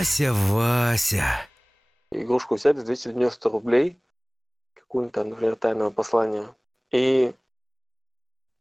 Вася, Вася. Игрушку взять за 290 рублей, какую-нибудь там, например, тайного послания, и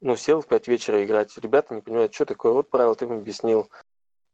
ну, сел в 5 вечера играть. Ребята не понимают, что такое. Вот правило ты им объяснил.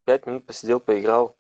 5 минут посидел, поиграл.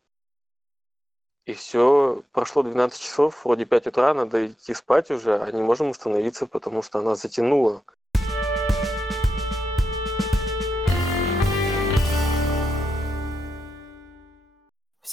И все, прошло 12 часов, вроде 5 утра, надо идти спать уже, а не можем остановиться, потому что она затянула.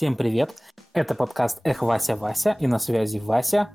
Всем привет! Это подкаст «Эх, Вася, Вася» и на связи Вася.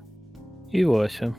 И Вася.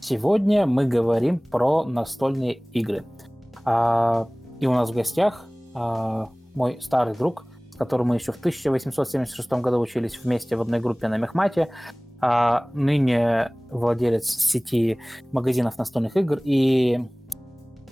Сегодня мы говорим про настольные игры. А, и у нас в гостях а, мой старый друг, с которым мы еще в 1876 году учились вместе в одной группе на Мехмате, а, ныне владелец сети магазинов настольных игр и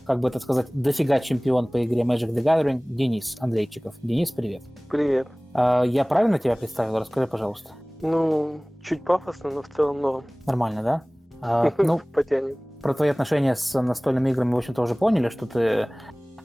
как бы это сказать, дофига чемпион по игре Magic the Gathering Денис Андрейчиков. Денис, привет. Привет. А, я правильно тебя представил? Расскажи, пожалуйста. Ну, чуть пафосно, но в целом норм. Нормально, да? А, ну, Потянем. про твои отношения с настольными играми, в общем-то, уже поняли, что ты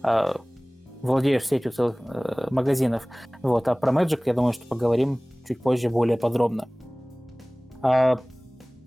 а, владеешь сетью целых э, магазинов. Вот, а про Magic, я думаю, что поговорим чуть позже более подробно. А,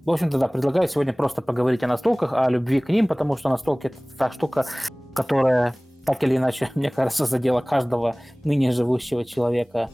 в общем-то, да, предлагаю сегодня просто поговорить о настолках, о любви к ним, потому что настолки — это та штука, которая так или иначе, мне кажется, задела каждого ныне живущего человека.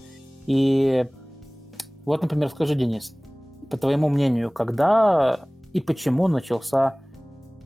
И вот, например, скажи, Денис, по твоему мнению, когда и почему начался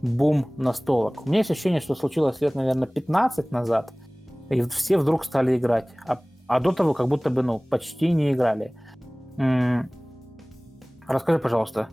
бум настолок? У меня есть ощущение, что случилось лет, наверное, 15 назад, и все вдруг стали играть, а, а до того как будто бы, ну, почти не играли. М- Расскажи, пожалуйста,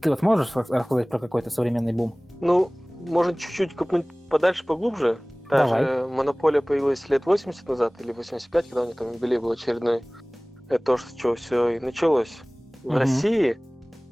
ты вот можешь рассказать про какой-то современный бум? Ну, может, чуть-чуть копнуть подальше, поглубже. Та Давай. же монополия появилась лет 80 назад или 85, когда у них там юбилей был очередной. Это то, с чего все и началось. В Мгм. России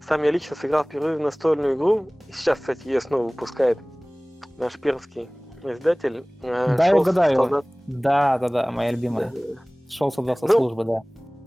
сам я лично сыграл впервые в настольную игру. И сейчас, кстати, ее снова выпускает наш пермский издатель. Э, Да, я «Шел угадаю. солдат». Да, да, да, моя любимая. Э, Шел сюда со Ну, службы, да.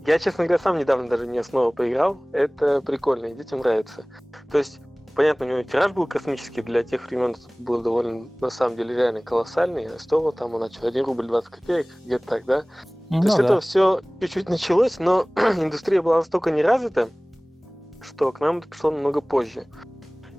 Я, честно говоря, сам недавно даже не снова поиграл. Это прикольно, и детям нравится. То есть, понятно, у него тираж был космический, для тех времен был довольно, на самом деле, реально колоссальный. Стоило там, он начал 1 рубль 20 копеек, где-то так, да? Ну, То есть да. это все чуть-чуть началось, но индустрия была настолько не развита, что к нам это пришло намного позже.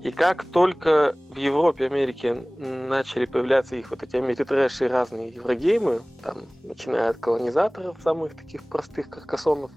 И как только в Европе, Америке начали появляться их вот эти америтрэши и разные еврогеймы, там, начиная от колонизаторов, самых таких простых каркасонов,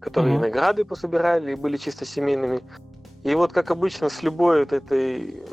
которые и награды пособирали и были чисто семейными. И вот как обычно с любой вот этой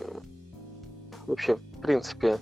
вообще, в принципе,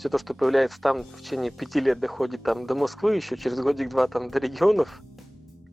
все то, что появляется там в течение пяти лет доходит там до Москвы, еще через годик-два там до регионов,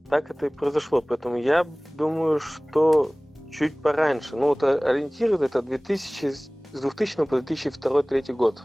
так это и произошло. Поэтому я думаю, что чуть пораньше. Ну, вот о- ориентир это 2000, с 2000 по 2002-2003 год.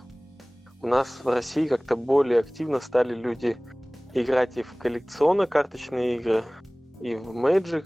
У нас в России как-то более активно стали люди играть и в коллекционно-карточные игры, и в Magic,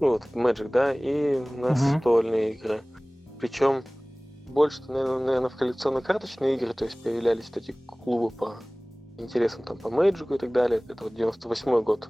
ну вот в Magic, да, и настольные игры. Причем больше, наверное, в коллекционно-карточные игры, то есть появлялись вот эти клубы по интересам там по Magic и так далее. Это вот 98 год.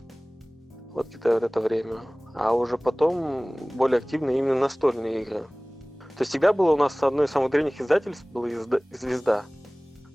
Вот где-то в это время. А уже потом более активно именно настольные игры. То есть всегда было у нас одно из самых древних издательств, было «Звезда».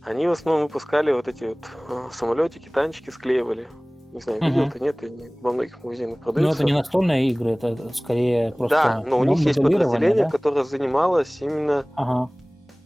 Они в основном выпускали вот эти вот э, самолетики, танчики склеивали. Не знаю, Мгм. видел-то нет, они во многих магазинах Но продаются. это не настольные игры, это скорее просто... Да, но у них есть подразделение, да? которое занималось именно Ага.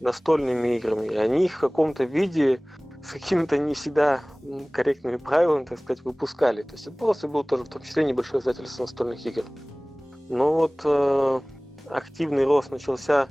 настольными играми. И они их в каком-то виде с какими-то не всегда корректными правилами, так сказать, выпускали. То есть это просто был тоже в том числе небольшое издательство настольных игр. Но вот э, активный рост начался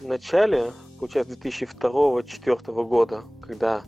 в начале, получается, 2002-2004 года, когда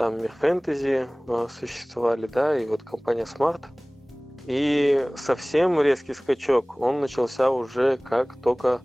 там Мир Фэнтези э, существовали, да, и вот компания Smart. И совсем резкий скачок, он начался уже как только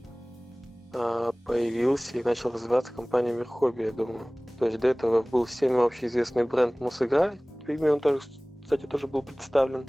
а, появился и начал развиваться компания Мир Хобби, я думаю. То есть до этого был всеми общеизвестный бренд Мосигра, ими он тоже, кстати, тоже был представлен.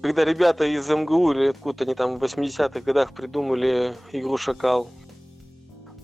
Когда ребята из МГУ или откуда они там в 80-х годах придумали игру Шакал,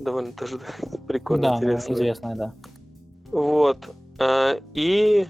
довольно тоже прикольно, Да, интересно. известная, да. Вот. а, И,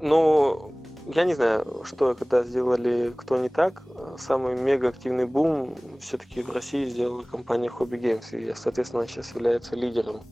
ну, я не знаю, что когда сделали кто не так. Самый мега активный бум все-таки в России сделала компания Hobby Games. И, соответственно, сейчас является лидером.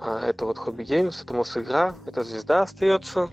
А это вот Hobby Games, это Мосигра, это Звезда остается.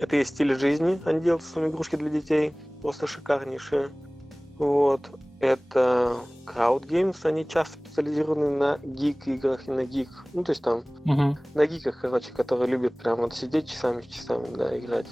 это есть стиль жизни, они делают свои игрушки для детей, просто шикарнейшие. Вот. Это Crowd Games, они часто специализированы на гик играх и на гик. Ну, то есть там Мгм. на гиках, короче, которые любят прямо вот сидеть часами часами, да, играть.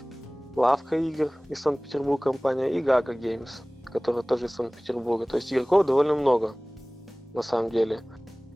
Лавка игр из Санкт-Петербурга компания и Гага Games, которая тоже из Санкт-Петербурга. То есть игроков довольно много, на самом деле.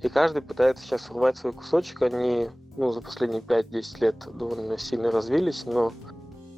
И каждый пытается сейчас урвать свой кусочек. Они, ну, за последние 5-10 лет довольно сильно развились, но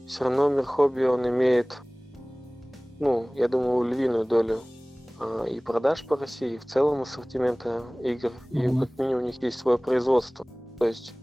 все равно мир хобби, он имеет, ну, я думаю, львиную долю и продаж по России, и в целом ассортимента игр. И Мгм. как минимум у них есть свое производство. То есть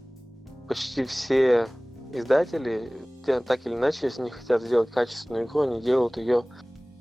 почти все издатели, те, так или иначе, если они хотят сделать качественную игру, они делают ее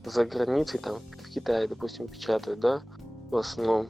за границей, там, в Китае, допустим, печатают, да, в основном.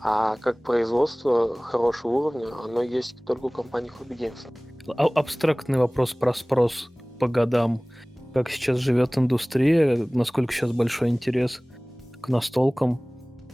А как производство хорошего уровня, оно есть только у компании Hobby Games. А- абстрактный вопрос про спрос по годам. Как сейчас живет индустрия, насколько сейчас большой интерес к настолкам.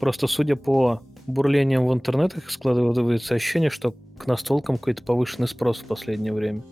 Просто судя по бурлениям в интернетах, складывается ощущение, что к настолкам какой-то повышенный спрос в последнее время.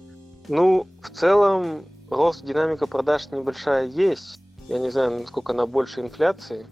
Ну, в целом, рост динамика продаж небольшая есть. Я не знаю, насколько она больше инфляции,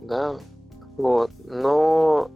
да, вот. Но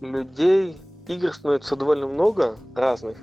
людей, игр становится довольно много разных.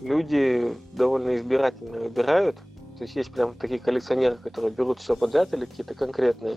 Люди довольно избирательно выбирают. То есть есть прям такие коллекционеры, которые берут все подряд или какие-то конкретные.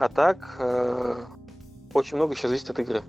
А так, э, очень много еще зависит от игры.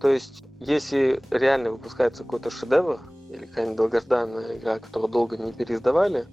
То есть, если реально выпускается какой-то шедевр, или какая-нибудь долгожданная игра, которую долго не переиздавали,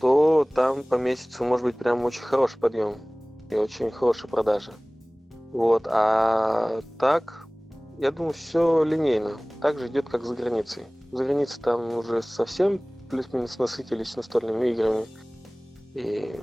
то там по месяцу может быть прям очень хороший подъем и очень хорошая продажа. Вот, а так, я думаю, все линейно. Так же идет, как за границей. За границей там уже совсем плюс-минус насытились настольными играми. И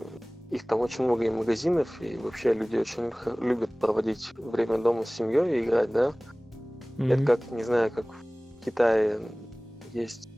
их там очень много и магазинов, и вообще люди очень любят проводить время дома с семьей и играть, да. Это Мгм. как, не знаю, как в Китае есть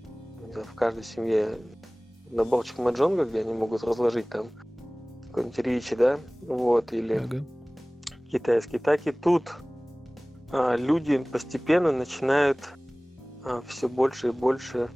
знаю, в каждой семье наборчик маджонга, где они могут разложить там какой-нибудь ричи, да, вот, или Ага. китайский. Так и тут а, люди постепенно начинают все больше и больше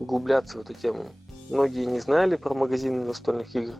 углубляться в эту тему. Многие не знали про магазины настольных игр,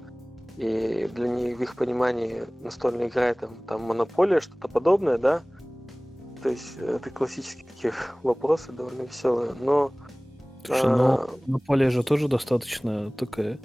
и для них в их понимании настольная игра это там монополия, что-то подобное, да. То есть это классические такие вопросы, довольно веселые. Но Слушай, а, ну, Монополия же тоже достаточно такая...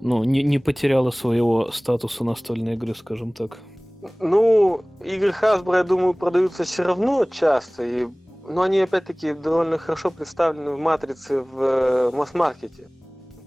Ну, не, не потеряла своего статуса настольной игры, скажем так. Ну, игры Hasbro, я думаю, продаются все равно часто, и... но они, опять-таки, довольно хорошо представлены в матрице в э, масс-маркете.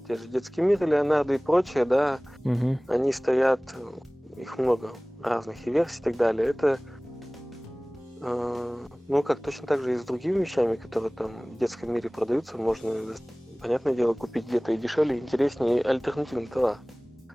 Те же Детский мир, Леонардо и прочее, да, Мгм. они стоят, э, их много разных и версий и так далее. Это, э, ну, как точно так же и с другими вещами, которые там в детском мире продаются, можно, понятное дело, купить где-то и дешевле, и интереснее, и альтернативный товар.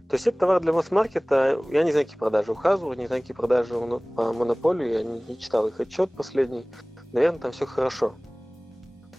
То есть это товар для масс-маркета. Я не знаю, какие продажи у Hasbro, не знаю, какие продажи по Монополии. Я не, не читал их отчет последний. Наверное, там все хорошо.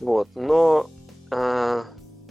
Вот. Но а,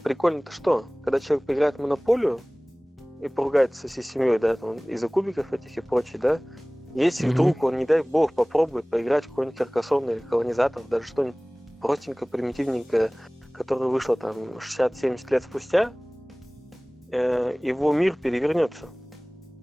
прикольно-то что? Когда человек поиграет в Монополию и поругается со семьей, да, там, из-за кубиков этих и прочее, да, если Мгм. вдруг он, не дай бог, попробует поиграть в какой-нибудь Каркасон или колонизатор, даже что-нибудь простенькое, примитивненькое, которое вышло там 60-70 лет спустя, э, его мир перевернется.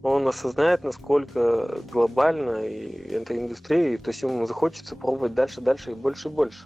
Он осознает, насколько глобально и эта индустрия, и то есть ему захочется пробовать дальше, дальше и больше и больше.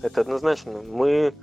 Это однозначно. Мы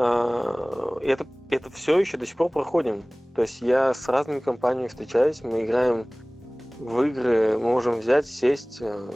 это, это все еще до сих пор проходим. То есть я с разными компаниями встречаюсь, мы играем в игры, можем взять, сесть, э,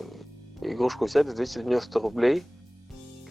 игрушку взять за 290 рублей,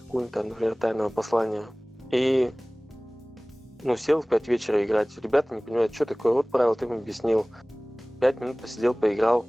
какую-нибудь там, например, тайного послания, и ну, сел в 5 вечера играть. Ребята не понимают, что такое. Вот правило ты им объяснил. 5 минут посидел, поиграл.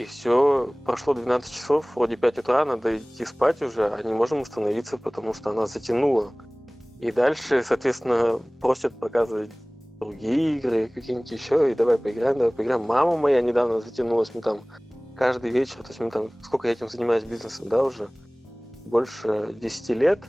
И все, прошло 12 часов, вроде 5 утра, надо идти спать уже, а не можем остановиться, потому что она затянула. И дальше, соответственно, просят показывать другие игры, какие-нибудь еще, и давай поиграем, давай поиграем. Мама моя недавно затянулась, мы там каждый вечер, то есть мы там, сколько я этим занимаюсь бизнесом, да, уже больше 10 лет,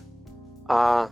а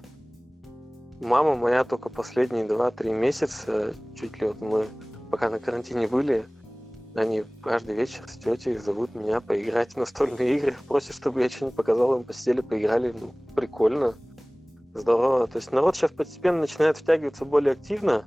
мама моя только последние 2-3 месяца, чуть ли вот мы пока на карантине были, они каждый вечер с тетей зовут меня поиграть в настольные игры, просят, чтобы я что-нибудь показал им, посидели, поиграли, ну, прикольно. Здорово. То есть народ сейчас постепенно начинает втягиваться более активно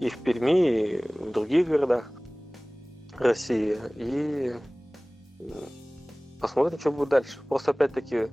и в Перми, и в других городах России. И посмотрим, что будет дальше. Просто опять-таки,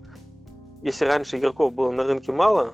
если раньше игроков было на рынке мало,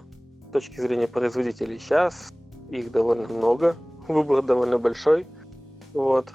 с точки зрения производителей, сейчас их довольно много, выбор довольно большой. Вот.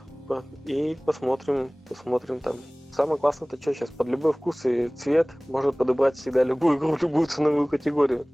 И посмотрим, посмотрим там. Самое классное это что сейчас, под любой вкус и цвет можно подобрать всегда любую игру, любую ценовую категорию.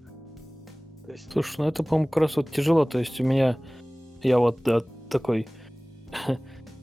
есть... Слушай, ну это, по-моему, как раз вот тяжело. То есть у меня, я вот да, такой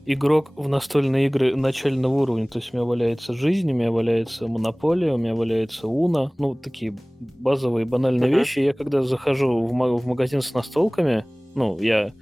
игрок в настольные игры начального уровня. То есть у меня валяется жизнь, у меня валяется монополия, у меня валяется уна. Ну, такие базовые банальные uh-huh. вещи. Я когда захожу в, ма- в магазин с настолками, ну, я,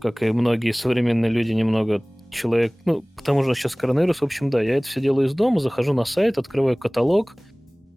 как и многие современные люди, немного человек, ну, к тому же сейчас коронавирус, в общем, да, я это все делаю из дома, захожу на сайт, открываю каталог,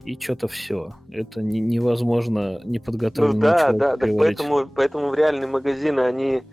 и что-то все. Это не, невозможно не подготовить. Ну да, да, так поэтому, поэтому в реальные магазины они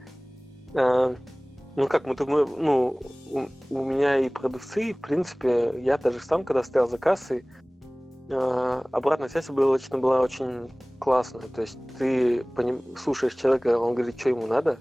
э, ну как, мы, мы ну, у, у меня и продавцы, в принципе, я даже сам, когда стоял за кассой, э, обратная связь была, была очень классная. То есть ты поним, слушаешь человека, он говорит, что ему надо,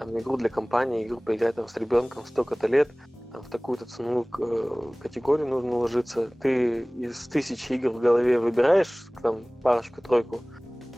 там, игру для компании, игру поиграть там, с ребенком столько-то лет, там, в такую-то цену э, категорию нужно ложиться. Ты из тысячи игр в голове выбираешь, там, парочку-тройку,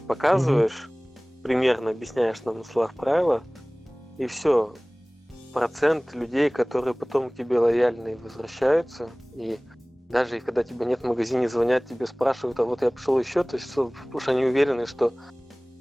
показываешь, mm-hmm. примерно объясняешь нам на словах правила, и все процент людей, которые потом к тебе лояльны и возвращаются, и даже когда тебя нет в магазине, звонят тебе, спрашивают, а вот я пришел еще, то есть, потому что они уверены, что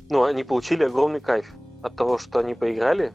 ну, они получили огромный кайф от того, что они поиграли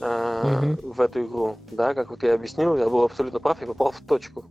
э, mm-hmm. в эту игру, да, как вот я объяснил, я был абсолютно прав, я попал в точку.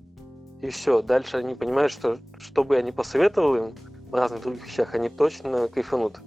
И все, дальше они понимают, что что бы я ни посоветовал им в разных других вещах, они точно кайфанут.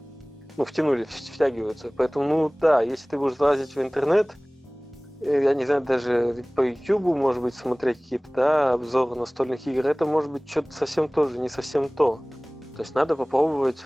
Ну, втянули, втягиваются. Поэтому, ну да, если ты будешь залазить в интернет, Э, я не знаю, даже по YouTube, может быть, смотреть какие-то да, обзоры настольных игр, это может быть что-то совсем тоже, не совсем то. То есть надо попробовать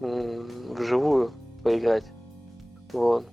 м- вживую поиграть. Вот.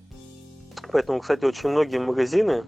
Поэтому, кстати, очень многие магазины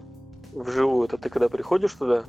вживую, это ты когда приходишь туда,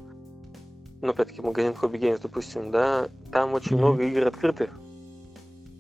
ну, опять-таки, магазин Hobby Games, допустим, да, там очень mm-hmm. много игр открытых.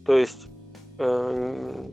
То есть э,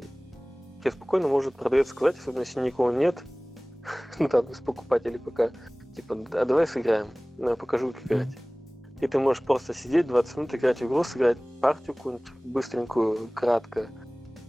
тебе спокойно может продавец сказать, особенно если никого нет, ну там из покупателей пока, типа, а давай сыграем, ну, я покажу, как играть. И ты можешь просто сидеть 20 минут, играть в игру, сыграть партию какую-нибудь быстренькую, кратко.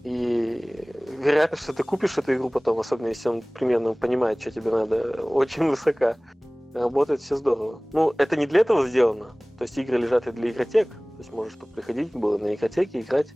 И вероятность, что ты купишь эту игру потом, особенно если он примерно понимает, что тебе надо, очень высока. Работает все здорово. Ну, это не для этого сделано. То есть игры лежат и для игротек. То есть можешь тут приходить было на игротеке, играть.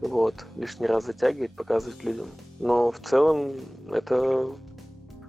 Вот. Лишний раз затягивать, показывать людям. Но в целом это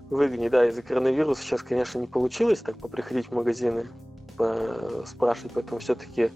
выгоне, да, из-за коронавируса сейчас, конечно, не получилось так поприходить в магазины, спрашивать, поэтому все-таки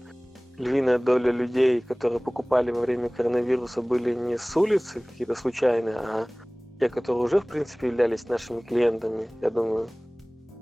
львиная доля людей, которые покупали во время коронавируса, были не с улицы какие-то случайные, а те, которые уже, в принципе, являлись нашими клиентами, я думаю,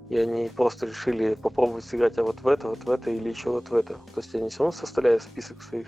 и они просто решили попробовать сыграть а вот в это, вот в это или еще вот в это. То есть они все равно составляют список своих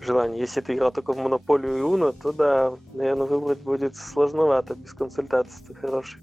желаний. Если ты играл только в Монополию и Уно, то да, наверное, выбрать будет сложновато без консультации хороший.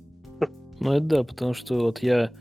Ну это да, потому что вот я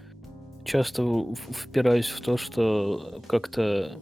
часто впираюсь в то, что как-то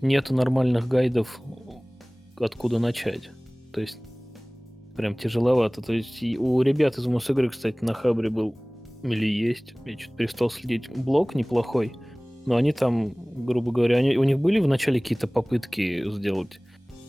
нет нормальных гайдов, откуда начать. То есть прям тяжеловато. То есть у ребят из Мосигры, кстати, на Хабре был или есть, я чуть перестал следить, блок неплохой, но они там, грубо говоря, они, у них были в начале какие-то попытки сделать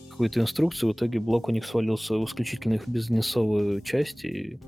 какую-то инструкцию, в итоге блок у них свалился в исключительно их бизнесовую часть, и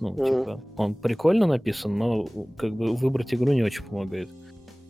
ну, mm типа, он прикольно написан, но как бы выбрать игру не очень помогает.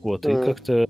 Вот, mm и как-то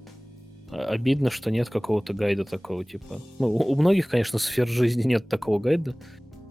обидно, что нет какого-то гайда такого, типа. Ну, у многих, конечно, сфер жизни нет такого гайда,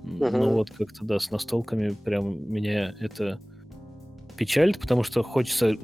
mm-hmm. но вот как-то, да, с настолками прям меня это печалит, потому что хочется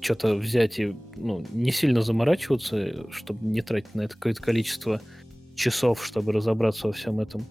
что-то взять и ну, не сильно заморачиваться, чтобы не тратить на это какое-то количество часов, чтобы разобраться во всем этом.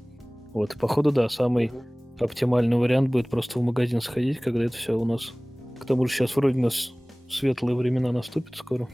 Вот, походу, да, самый mm-hmm оптимальный вариант будет просто в магазин сходить, когда это все у нас... К тому же сейчас вроде у нас светлые времена наступят скоро.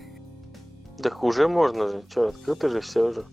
Так уже можно же. Че, открыто же все уже.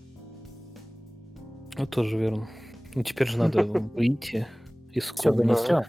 Ну, тоже верно. Ну, теперь же надо выйти из комнаты. Все,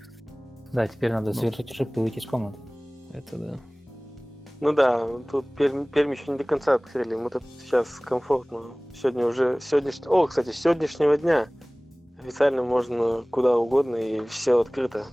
Да, теперь надо ну. совершить ошибку и выйти из комнаты. Это да. Ну да, тут Пермь, Пермь еще не до конца открыли. Мы тут сейчас комфортно. Сегодня уже сегодняшний. О, кстати, с сегодняшнего дня официально можно куда угодно и все открыто.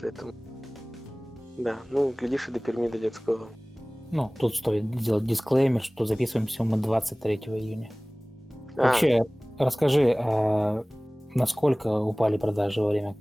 Поэтому. Да, ну, глядишь, и до Перми дойдет скоро. Ну, тут стоит сделать дисклеймер, что записываемся мы 23 июня. А. Вообще, расскажи, а насколько упали продажи во время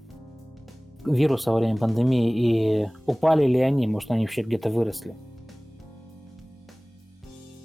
вируса, во время пандемии, и упали ли они, может, они вообще где-то выросли?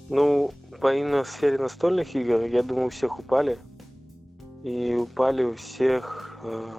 Ну, по именно в сфере настольных игр, я думаю, у всех упали. И упали у всех э,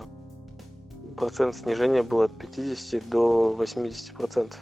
процент снижения был от 50 до 80 процентов.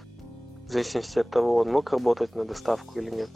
В зависимости от того, он мог работать на доставку или нет.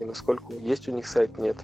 И насколько есть у них сайт, нет.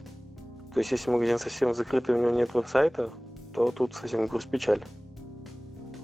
То есть, если магазин совсем закрытый, у него нет веб-сайта, то тут совсем грусть печаль.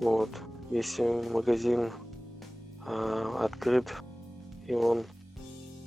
Вот. Если магазин э, открыт, и он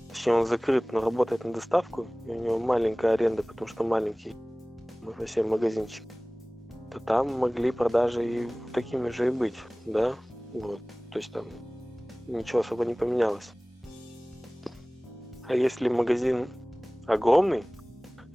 Точнее, он закрыт, но работает на доставку, и у него маленькая аренда, потому что маленький совсем магазинчик, то там могли продажи и такими же и быть, да? Вот. То есть там ничего особо не поменялось. А если магазин огромный,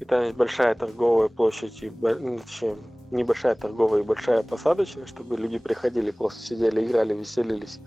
и там есть большая торговая площадь, и, ну, точнее, небольшая торговая и большая посадочная, чтобы люди приходили, просто сидели, играли, веселились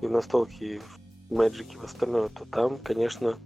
и в настолки, и в Magic и в остальное, то там, конечно,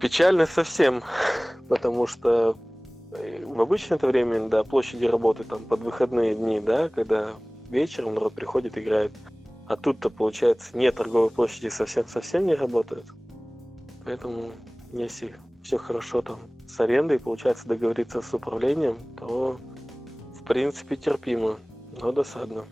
печально совсем, потому что э, в обычное это время, да, площади работают там под выходные дни, да, когда вечером народ приходит, играет. А тут-то, получается, нет торговой площади совсем-совсем не работают. Поэтому, если все хорошо там с арендой, получается договориться с управлением, то, в принципе, терпимо, но досадно.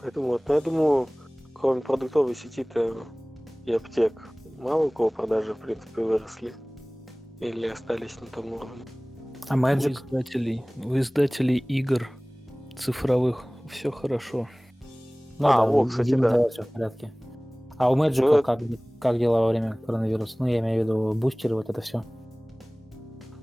Поэтому вот, ну, я думаю, кроме продуктовой сети-то и аптек, мало у кого продажи, в принципе, выросли. Или остались на том уровне. А Magic? У издателей, у издателей игр цифровых все хорошо. Ну, а, да, вот, кстати, да. да. Все в порядке. А у Magic ну, как, как дела во время коронавируса? Ну, я имею в виду бустеры, вот это все.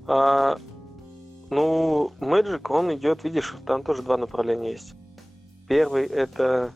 А, ну, Magic, он идет, видишь, там тоже два направления есть. Первый это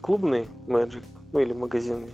клубный Magic, ну или магазинный.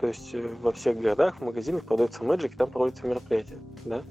То есть э, во всех городах, в магазинах продается Magic, и там проводятся мероприятия, да?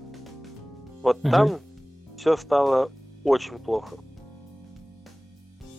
Вот угу. там все стало очень плохо.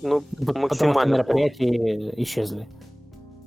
Ну, Потому максимально мероприятия исчезли.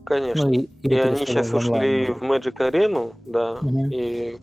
Конечно. Ну, и, и они сейчас ушли в Magic Арену, да, угу. и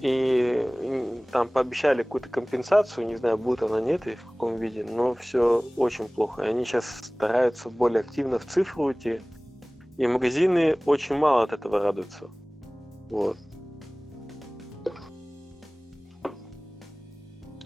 и там пообещали какую-то компенсацию, не знаю, будет она нет и в каком виде, но все очень плохо. И они сейчас стараются более активно в цифру уйти, и магазины очень мало от этого радуются. Вот.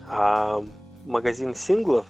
А магазин синглов,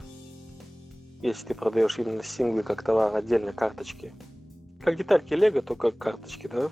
если ты продаешь именно синглы как товар отдельно карточки, как детальки Лего, только карточки, да?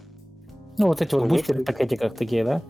Ну, вот эти вот бустеры, так эти как такие, да?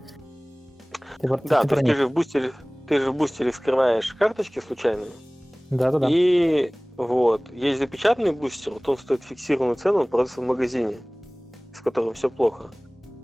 Ты, да, ты, то есть ты же в бустере, ты же в бустере скрываешь карточки случайные. Да, да, да. И вот, есть запечатанный бустер, вот он стоит фиксированную цену, он продается в магазине, с которым все плохо.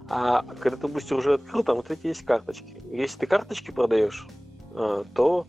А когда ты бустер уже открыл, там вот эти есть карточки. Если ты карточки продаешь, а, то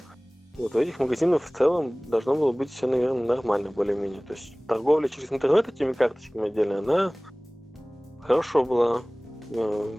вот у этих магазинов в целом должно было быть все, наверное, нормально, более-менее. То есть торговля через интернет этими карточками отдельно, она хорошо была Э,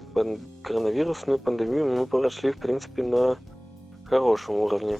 коронавирусную пандемию мы прошли, в принципе, на хорошем уровне.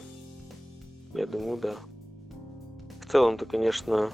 Я думаю, да. В целом-то, конечно,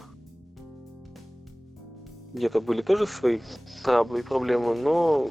где-то были тоже свои траблы и проблемы, но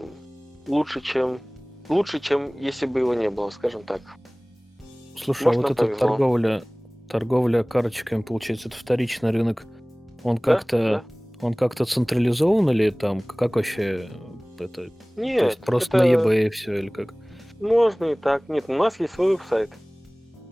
лучше, чем лучше, чем если бы его не было, скажем так. Слушай, Может, а вот эта повезло. торговля, торговля карточками, получается, это вторичный рынок, он как-то да? он как-то централизован или там как вообще это Нет, то есть просто это... на eBay и все, или как? Можно и так. Нет, у нас есть свой веб-сайт,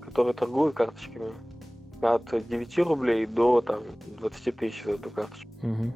который торгует карточками. От 9 рублей до там, 20 тысяч за эту карточку. Угу.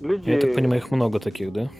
Люди... Я так понимаю, их много таких, да?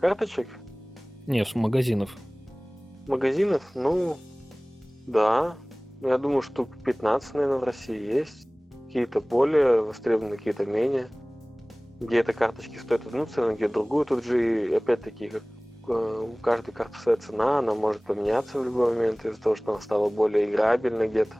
Карточек? Нет, магазинов. Магазинов? Ну, да. Я думаю, штук 15, наверное, в России есть. Какие-то более востребованные, какие-то менее где эта карточки стоят одну цену, где другую. Тут же, опять-таки, как э, у каждой карты своя цена, она может поменяться в любой момент из-за того, что она стала более играбельной где-то.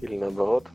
Или наоборот.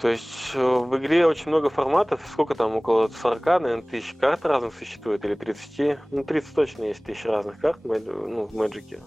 То есть э, в игре очень много форматов, сколько там, около 40, наверное, тысяч карт разных существует, или 30. Ну, 30 точно есть тысяч разных карт ну, в Мэджике.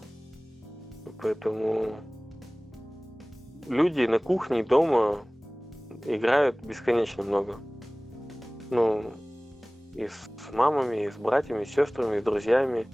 Поэтому люди на кухне дома играют бесконечно много. Ну, и с мамами, и с братьями, и с сестрами, и с друзьями,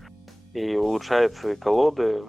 и улучшают свои колоды.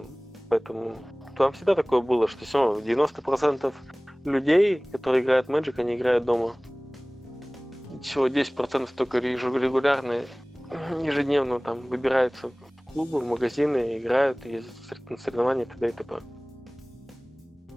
Поэтому там всегда такое было, что все равно 90% людей, которые играют Magic, они играют дома. Всего 10% только регулярные, ежедневно там выбираются клубы, в магазины, играют, ездят на соревнования и т.д. и т.п.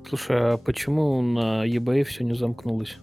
Слушай, а почему на eBay все не замкнулось?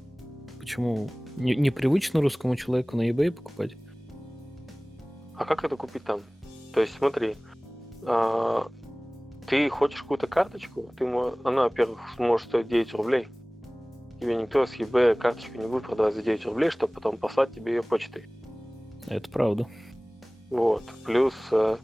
Почему не, непривычно русскому человеку на eBay покупать? А как это купить там? То есть смотри, а, ты хочешь какую-то карточку, ты, она, во-первых, сможет стоить 9 рублей. Тебе никто с eBay карточку не будет продавать за 9 рублей, чтобы потом послать тебе ее почтой. Это правда. Вот. Плюс, э,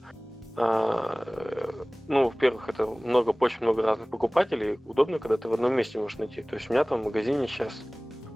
э, ну, во-первых, это много, очень много разных покупателей. Удобно, когда ты в одном месте можешь найти. То есть у меня там в магазине сейчас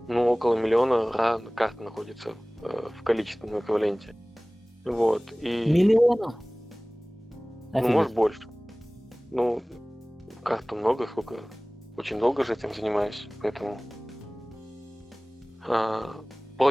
ну, около миллиона карт находится э, в количественном эквиваленте. Вот. И... Миллиона? Ну, может больше. Ну, карт много, сколько. Очень долго же этим занимаюсь, поэтому. А,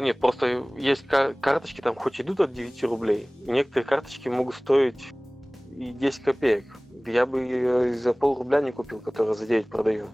нет, просто есть карточки, там хоть идут от 9 рублей, некоторые карточки могут стоить и 10 копеек. Я бы ее за пол рубля не купил, которую за 9 продаю.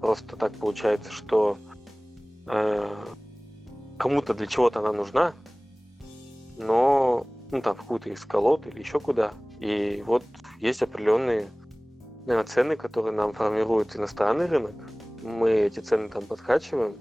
Просто так получается, что э, кому-то для чего-то она нужна, но ну там в какую-то из колод или еще куда. И вот есть определенные наверное, цены, которые нам формирует иностранный рынок. Мы эти цены там подкачиваем.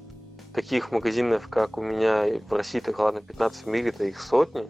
Таких магазинов, как у меня в России, так ладно, 15 миль, это их сотни.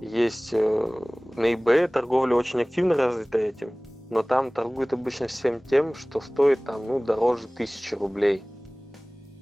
Есть э, на eBay торговля очень активно развита этим, но там торгуют обычно всем тем, что стоит там, ну, дороже тысячи рублей.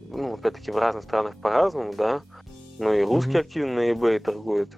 Ну, опять-таки, в разных странах по-разному, да. Но и русские mm-hmm. активно на eBay торгуют.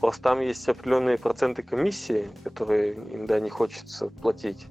Просто там есть определенные проценты комиссии, которые иногда не хочется платить.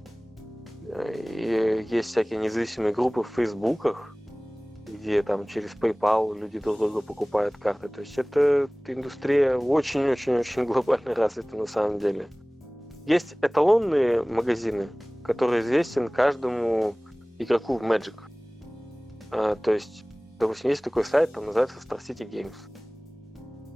И есть всякие независимые группы в фейсбуках, где там через PayPal люди друг друга покупают карты. То есть это индустрия очень-очень-очень глобально развита на самом деле. Есть эталонные магазины, которые известен каждому игроку в Magic. А, то есть, допустим, есть такой сайт, там называется Star City Games.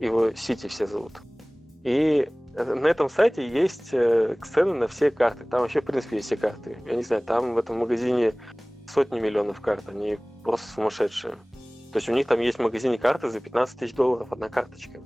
Его City все зовут. И на этом сайте есть э, цены на все карты. Там вообще, в принципе, есть все карты. Я не знаю, там в этом магазине сотни миллионов карт. Они просто сумасшедшие. То есть у них там есть в магазине карты за 15 тысяч долларов одна карточка.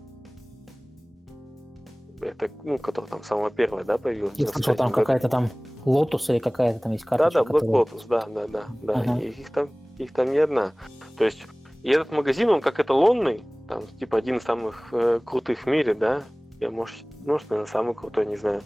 Это, ну, которая там самая первая, да, появилась. Я слышал, там какая-то там Lotus или какая-то там есть карточка. Да, да, Black которая... Lotus, да, да, да. да. Ага. И их там, их там не одна. То есть, и этот магазин, он как эталонный, там, типа, один из самых э, крутых в мире, да, я, может, может, наверное, самый крутой, не знаю.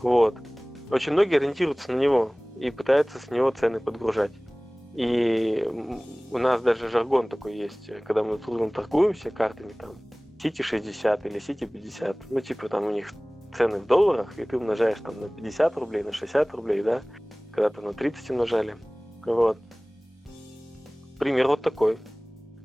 Вот. Очень многие ориентируются на него и пытаются с него цены подгружать. И у нас даже жаргон такой есть, когда мы трудно торгуемся картами, там, City 60 или City 50, ну, типа, там у них цены в долларах, и ты умножаешь там на 50 рублей, на 60 рублей, да, когда-то на 30 умножали. Вот. Пример вот такой.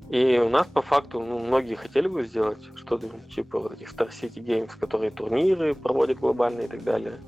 И у нас по факту ну, многие хотели бы сделать что-то типа вот этих Star City Games, которые турниры проводят глобальные и так далее.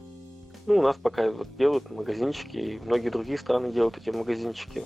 Ну, у нас пока вот делают магазинчики, и многие другие страны делают эти магазинчики.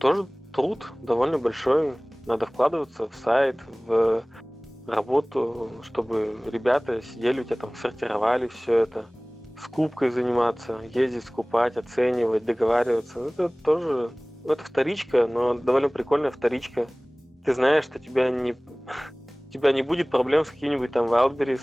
Тоже труд довольно большой. Надо вкладываться в сайт, в работу, чтобы ребята сидели у тебя там, сортировали все это, с кубкой заниматься, ездить, скупать, оценивать, договариваться. Это тоже ну, это вторичка, но довольно прикольная вторичка. Ты знаешь, что тебя не, тебя не будет проблем с каким-нибудь там Wildberries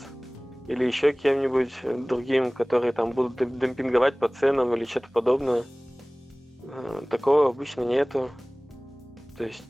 или еще кем-нибудь другим, которые там будут демпинговать по ценам или что-то подобное. Э, такого обычно нету. То есть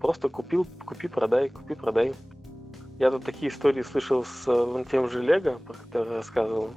просто купил, купи, продай, купи, продай. Я тут такие истории слышал с вон тем же Лего, про который рассказывал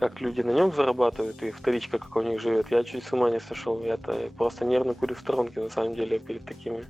как люди на нем зарабатывают и вторичка как у них живет, я чуть с ума не сошел. Я-то просто нервно курю в сторонке, на самом деле, перед такими.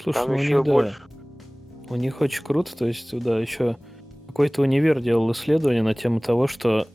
Слушай, Там ну еще больше. Да. У них очень круто, то есть, да, еще какой-то универ делал исследование на тему того, что,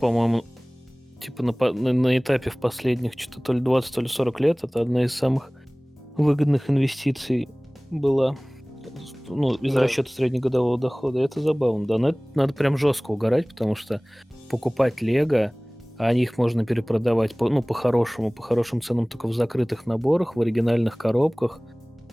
по-моему, типа на, на, на этапе в последних что-то то ли 20, то ли 40 лет это одна из самых выгодных инвестиций была. Ну, из да. расчета среднегодового дохода. Это забавно. Да, но это надо прям жестко угорать, потому что покупать Лего, а их можно перепродавать по, ну, по-хорошему, по хорошим ценам только в закрытых наборах, в оригинальных коробках.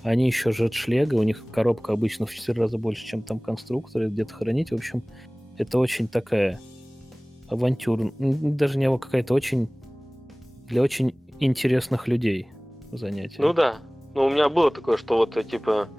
Они еще Лего, у них коробка обычно в 4 раза больше, чем там конструкторы, где-то хранить. В общем, это очень такая авантюра. Даже не какая-то очень для очень интересных людей занятие. Ну да. Ну, у меня было такое, что вот, типа,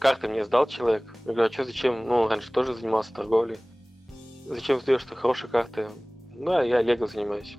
карты мне сдал человек. Я говорю, а что, зачем? Ну, раньше тоже занимался торговлей. Зачем сдаешь ты хорошие карты? Да, я Лего занимаюсь.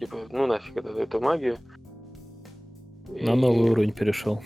Типа, ну нафиг это, это магия. На и... новый уровень перешел.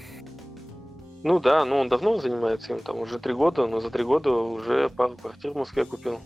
Ну да, ну он давно занимается им, там уже три года, но за три года уже пару квартир в Москве купил.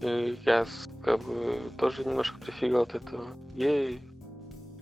И я как бы тоже немножко прифигал от этого. Ей,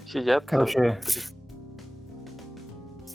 сидят. Короче, там.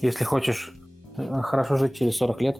если хочешь э, хорошо жить через 40 лет,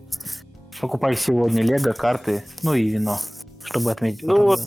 покупай сегодня лего, карты, ну и вино, чтобы отметить. Ну вот,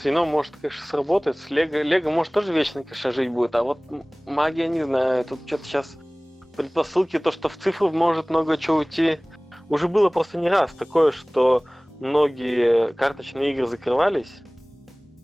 с вином может, конечно, сработать, с лего, лего может тоже вечно, конечно, жить будет, а вот магия, не знаю, тут что-то сейчас предпосылки, то, что в цифру может много чего уйти. Уже было просто не раз такое, что многие карточные игры закрывались.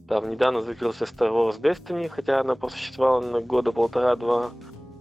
Там недавно закрылся Star Wars Destiny, хотя она просуществовала на года полтора-два.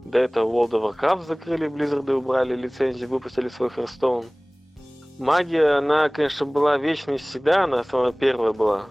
До этого World of Warcraft закрыли, Blizzard убрали лицензию, выпустили свой Hearthstone. Магия, она, конечно, была вечной всегда, она самая первая была.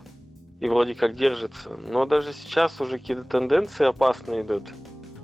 И вроде как держится. Но даже сейчас уже какие-то тенденции опасные идут.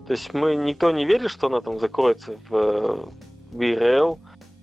То есть мы никто не верит, что она там закроется в, IRL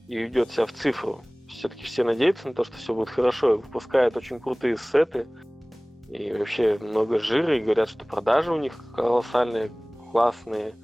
и уйдет вся в цифру. Все-таки все надеются на то, что все будет хорошо. И выпускают очень крутые сеты. И вообще много жира. И говорят, что продажи у них колоссальные, классные.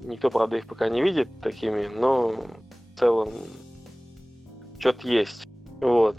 Никто, правда, их пока не видит такими, но в целом что-то есть. Вот.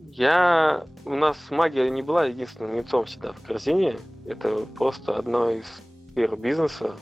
Я... У нас магия не была единственным яйцом всегда в корзине. Это просто одно из сфер бизнеса,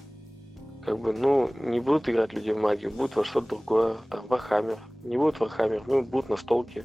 как бы, ну, не будут играть люди в магию, будут во что-то другое, там, Warhammer, не будут Warhammer, ну, будут настолки.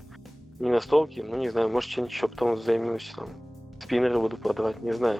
Не настолки, ну, не знаю, может, что-нибудь еще потом займусь, там, спиннеры буду продавать, не знаю.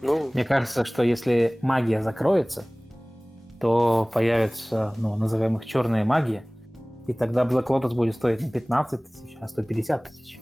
Ну... Мне кажется, что если магия закроется, то появится, ну, назовем их черные магии, и тогда Black Lotus будет стоить не 15 тысяч, а 150 тысяч.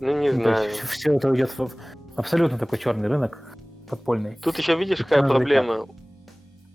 Ну, не ну, знаю. все это уйдет в абсолютно такой черный рынок подпольный. Тут еще видишь, какая проблема.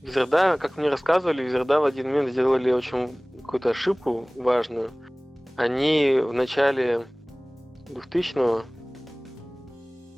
Визерда, как мне рассказывали, Визерда в один момент сделали очень какую-то ошибку важную. Они в начале 2000-го,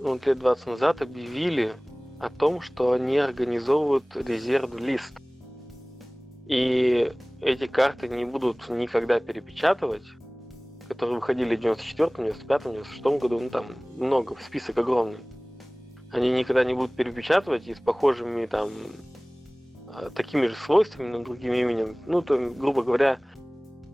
ну, лет 20 назад, объявили о том, что они организовывают резерв лист. И эти карты не будут никогда перепечатывать, которые выходили в 94-м, 95-м, 96-м году, ну там много, список огромный они никогда не будут перепечатывать и с похожими там а, такими же свойствами, но другим именем. Ну, то, грубо говоря,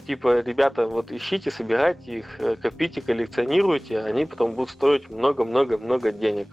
типа, ребята, вот ищите, собирайте их, э, копите, коллекционируйте, а они потом будут стоить много-много-много денег.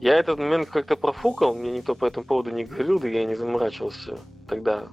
Я этот момент как-то профукал, мне никто по этому поводу не говорил, да я не заморачивался тогда.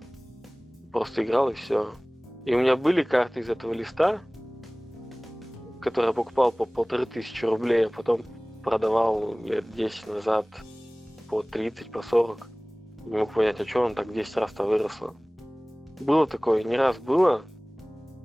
Просто играл и все. И у меня были карты из этого листа, которые я покупал по полторы тысячи рублей, а потом продавал лет 10 назад по 30, по 40. Не мог понять, а что он так 10 раз-то выросло. Было такое, не раз было.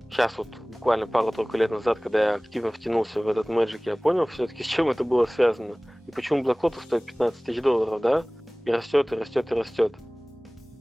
Сейчас вот буквально пару-тройку лет назад, когда я активно втянулся в этот Magic, я понял все-таки, с чем это было связано. И почему Black Lotus стоит 15 тысяч долларов, да? И растет, и растет, и растет.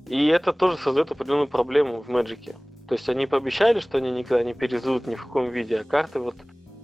И это тоже создает определенную проблему в Magic. То есть они пообещали, что они никогда не перезуют ни в каком виде, а карты вот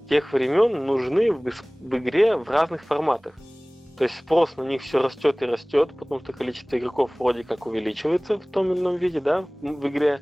тех времен нужны в, игре в разных форматах. То есть спрос на них все растет и растет, потому что количество игроков вроде как увеличивается в том или ином виде, да, в игре.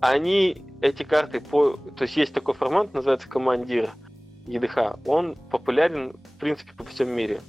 Они, эти карты, по, то есть есть такой формат, называется командир ЕДХ, он популярен, в принципе, по всем мире.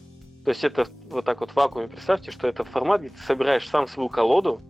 То есть это вот так вот в вакууме представьте, что это формат, где ты собираешь сам свою колоду,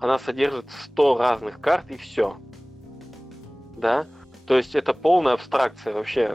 она содержит 100 разных карт и все. Да? То есть это полная абстракция вообще.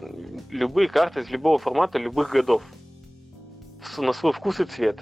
Любые карты из любого формата, любых годов. На свой вкус и цвет.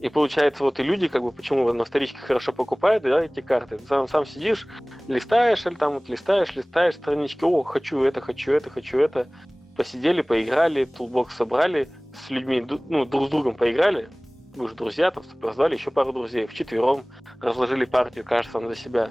И получается, вот и люди, как бы, почему на вторичке хорошо покупают, да, эти карты. Сам, сам сидишь, листаешь, или там вот листаешь, листаешь странички, о, хочу это, хочу это, хочу это. посидели, поиграли, toolbox собрали, с людьми, ну, друг с другом поиграли, вы же друзья, там позвали еще пару друзей, вчетвером разложили партию, кажется, на себя.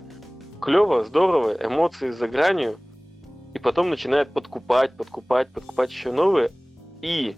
Клево, здорово, эмоции за гранью, и потом начинает подкупать, подкупать, подкупать еще новые, и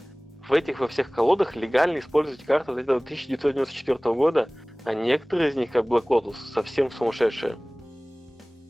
в этих во всех колодах легально использовать карты этого 1994 года, а некоторые из них, как Black Lotus, совсем сумасшедшие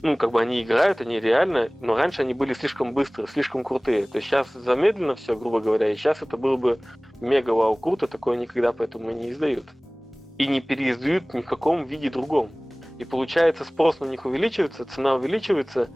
ну, как бы они играют, они реально, но раньше они были слишком быстрые, слишком крутые. То есть сейчас замедленно все, грубо говоря, и сейчас это было бы мега вау круто, такое никогда поэтому и не издают. И не переиздают ни в каком виде другом. И получается, спрос на них увеличивается, цена увеличивается,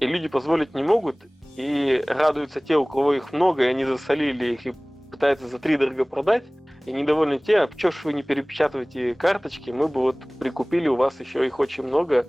и люди позволить не могут, и радуются те, у кого их много, и они засолили их и пытаются за три дорого продать, и недовольны те, а ж вы не перепечатываете карточки, мы бы вот прикупили у вас еще их очень много,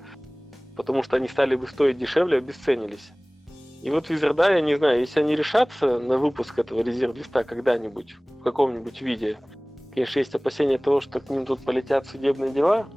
потому что они стали бы стоить дешевле, обесценились. И вот Визерда, я не знаю, если они решатся на выпуск этого резерв-листа когда-нибудь, в каком-нибудь виде, конечно, есть опасения того, что к ним тут полетят судебные дела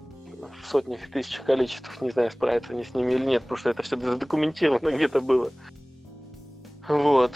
в сотнях и тысячах количествах, не знаю, справятся они с ними или нет, потому что это все задокументировано где-то было. Вот.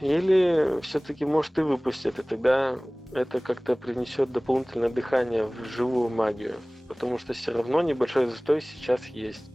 Или все-таки, может, и выпустят, и тогда это как-то принесет дополнительное дыхание в живую магию. Потому что все равно небольшой застой сейчас есть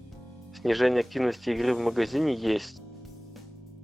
снижение активности игры в магазине есть.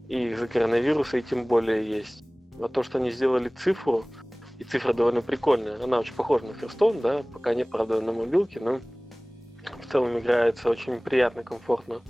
И из-за коронавируса и тем более есть. А то, что они сделали цифру, и цифра довольно прикольная, она очень похожа на Ферстон, да, пока не, правда, на мобилке, но в целом играется очень приятно, комфортно.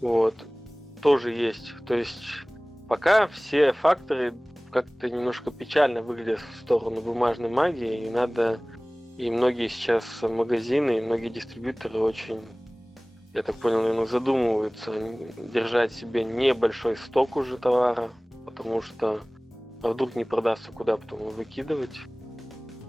Вот. Тоже есть. То есть пока все факторы как-то немножко печально выглядят в сторону бумажной магии, и надо и многие сейчас магазины, и многие дистрибьюторы очень я так понял, наверное, задумываются держать себе небольшой сток уже товара, потому что а вдруг не продастся, куда потом его выкидывать.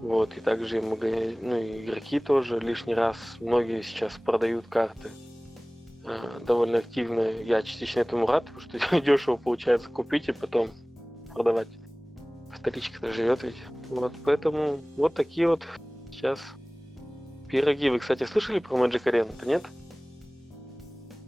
Вот, и также магазин, ну, и игроки тоже лишний раз, многие сейчас продают карты э, довольно активно. Я частично этому рад, потому что дешево получается купить и потом продавать. Вторичка-то живет ведь. Вот, поэтому вот такие вот сейчас пироги. Вы, кстати, слышали про Magic Arena-то, нет?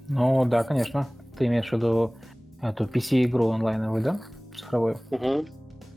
Ну да, конечно. Ты имеешь в виду эту PC-игру онлайновую, да? Цифровую? Угу.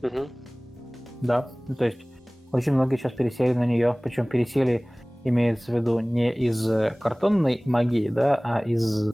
Угу. Да, ну, то есть очень многие сейчас пересели на нее, причем пересели, имеется в виду, не из картонной магии, да, а из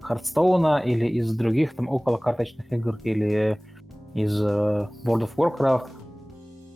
Хардстоуна или из других там около карточных игр или из э, World of Warcraft.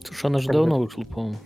Слушай, она же как давно вышла, по-моему.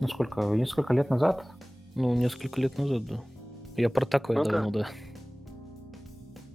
Ну сколько? Несколько лет назад? Ну, несколько лет назад, да. Я про такое ну, давно, да.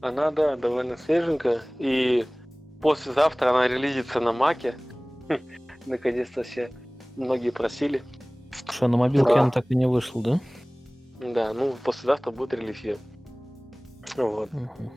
Она, да, довольно свеженькая. И послезавтра она релизится на Маке. Наконец-то все многие просили. Что, на мобилке да. она так и не вышла, да? Да, ну, послезавтра будет релиз ее. Вот. Угу.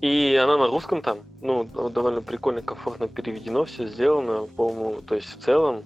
И она на русском там, ну, довольно прикольно, комфортно переведено, все сделано, по-моему, то есть в целом,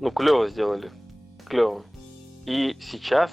ну, клево сделали, клево. И сейчас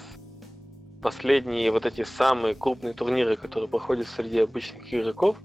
последние вот эти самые крупные турниры, которые проходят среди обычных игроков,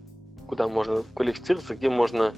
куда можно квалифицироваться, где можно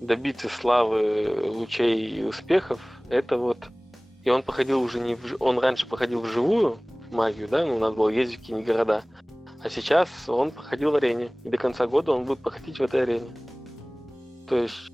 добиться славы, лучей и успехов, это вот... И он походил уже не в... Он раньше походил в живую магию, да, ну, надо было ездить в какие-нибудь города. А сейчас он проходил в арене. И до конца года он будет проходить в этой арене. То есть,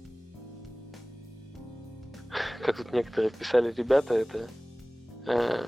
как тут некоторые писали ребята, это э,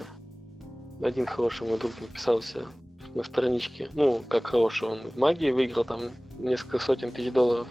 один хороший мой друг написался на страничке. Ну, как хороший, он в магии выиграл там несколько сотен тысяч долларов.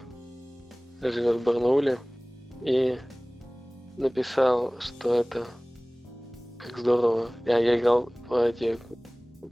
Живет в Барнауле. И написал, что это как здорово. Я, я играл в эти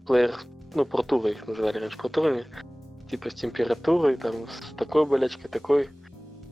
плеер, ну, протуры их называли раньше протурами. Типа с температурой, там, с такой болячкой, такой.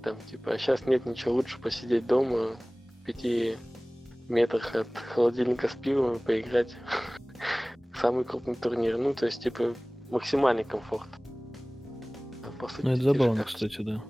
Там, типа, а сейчас нет ничего лучше посидеть дома, пяти метрах от холодильника с пивом и поиграть самый крупный турнир. Ну, то есть, типа, максимальный комфорт. По сути, ну, это забавно, кажется. кстати, да.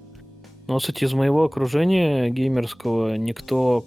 Но, кстати, из моего окружения геймерского никто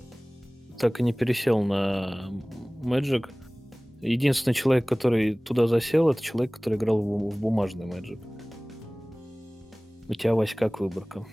так и не пересел на Magic. Единственный человек, который туда засел, это человек, который играл в, в бумажный Magic. У тебя, Вась, как выборка?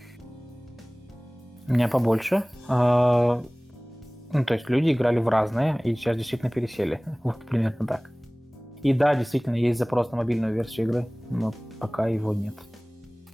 У меня побольше. А, ну, то есть люди играли в разные, и сейчас действительно пересели. Вот примерно так. И да, действительно, есть запрос на мобильную версию игры, но пока его нет.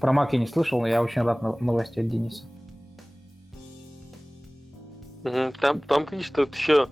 Про Мак я не слышал, но я очень рад новости от Дениса. Там, там видишь, тут еще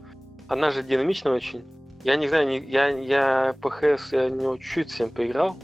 она же динамичная очень. Я не знаю, не, я, я ПХС я не чуть-чуть всем поиграл,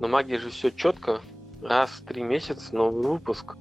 но магия же все четко. Раз в три месяца новый выпуск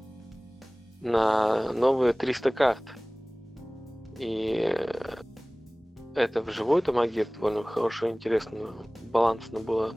на новые 300 карт. И это вживую эта магия довольно хорошая, интересно, балансно было.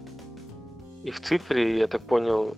И в цифре, я так понял,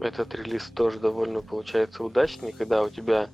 этот релиз тоже довольно получается удачный, когда у тебя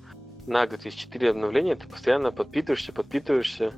на год есть 4 обновления, ты постоянно подпитываешься, подпитываешься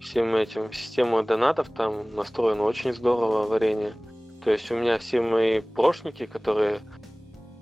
всем этим. Система донатов там настроена очень здорово, варенье. То есть у меня все мои прошники, которые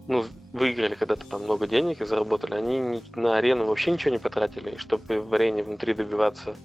ну, выиграли когда-то там много денег и заработали, они на арену вообще ничего не потратили, чтобы в арене внутри добиваться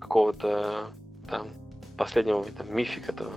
какого-то там последнего там, мифика этого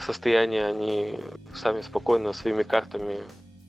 состояния, они сами спокойно своими картами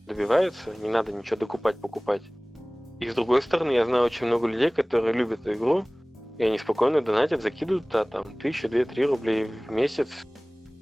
добиваются, не надо ничего докупать, покупать. И с другой стороны, я знаю очень много людей, которые любят эту игру, и они спокойно донатят, закидывают а, там тысячу, две, три рублей в месяц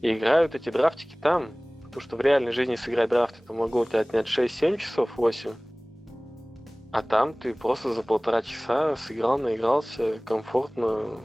и играют эти драфтики там. Потому что в реальной жизни сыграть драфт это могу у тебя отнять 6-7 часов, 8. А там ты просто за полтора часа сыграл, наигрался, комфортно.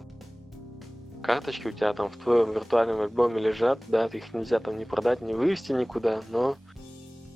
Карточки у тебя там в твоем виртуальном альбоме лежат, да, их нельзя там не продать, не вывести никуда, но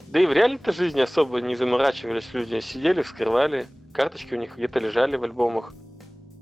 да и в реальной-то жизни особо не заморачивались люди, сидели, вскрывали, карточки у них где-то лежали в альбомах.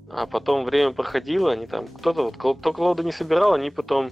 А потом время проходило, они там, кто-то вот, кто колоды не собирал, они потом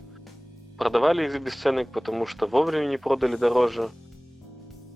продавали их за бесценок, потому что вовремя не продали дороже.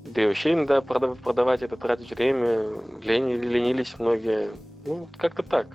Да и вообще иногда продавать это, тратить время, лени, ленились многие. Ну, как-то так.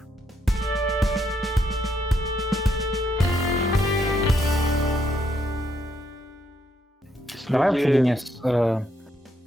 Давай вообще, Денис, э,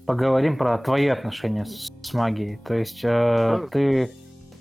поговорим про твои отношения с, с магией. То есть э, ты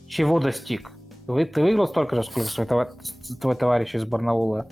чего достиг? Вы, ты выиграл столько же, сколько свой, товар, твой товарищ из Барнаула.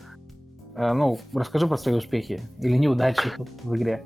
Э, ну, расскажи про свои успехи или неудачи в игре.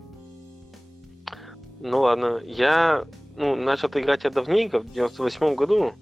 Ну ладно, я ну, начал играть я давненько, в 98 году.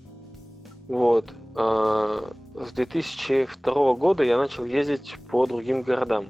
Вот. А, с 2002 года я начал ездить по другим городам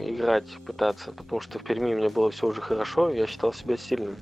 играть, пытаться, потому что в Перми у меня было все уже хорошо, я считал себя сильным.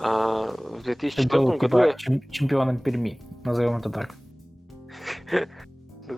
А в 2004 был, году... Типа, я... чемпионом Перми, назовем это так.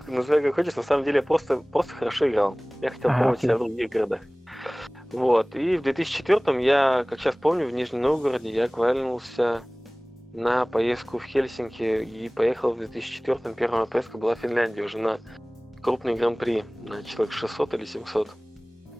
Называй как хочешь, на самом деле я просто, просто хорошо играл. Я хотел ага, пробовать себя в других городах. Вот. И в 2004 я, как сейчас помню, в Нижнем Новгороде я квалился на поездку в Хельсинки и поехал в 2004 первая поездка была в Финляндии уже на крупный гран-при на человек 600 или 700.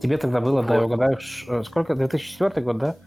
Тебе тогда было, вот. да, я угадаю, э, сколько? 2004 год, да?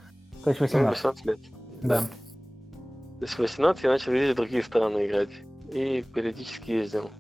То есть 18. Ну, 18 лет. Да. То есть 18 я начал ездить в другие страны играть. И периодически ездил.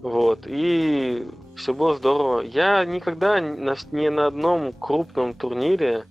Вот. И все было здорово. Я никогда ни на одном крупном турнире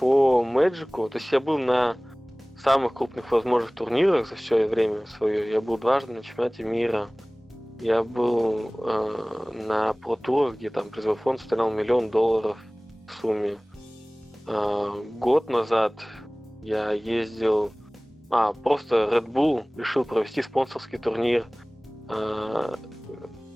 по Мэджику, то есть я был на самых крупных возможных турнирах за все время свое. Я был дважды на чемпионате мира. Я был э, на про где там призовой фонд составлял миллион долларов в сумме. Э, год назад я ездил... А, просто Red Bull решил провести спонсорский турнир. Э,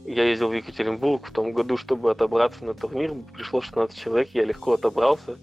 я ездил в Екатеринбург в том году, чтобы отобраться на турнир. Пришло 16 человек, я легко отобрался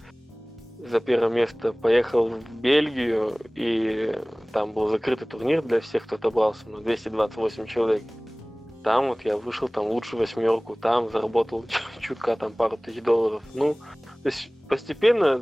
за первое место. Поехал в Бельгию, и там был закрытый турнир для всех, кто отобрался, на 228 человек. Там вот я вышел там лучшую восьмерку, там заработал чутка там пару тысяч долларов. Ну, то есть постепенно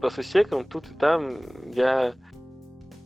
по сусекам тут и там я,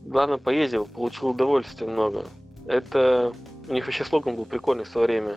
главное, поездил, получил удовольствие много. Это у них вообще слоган был прикольный в свое время.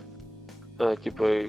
А, типа,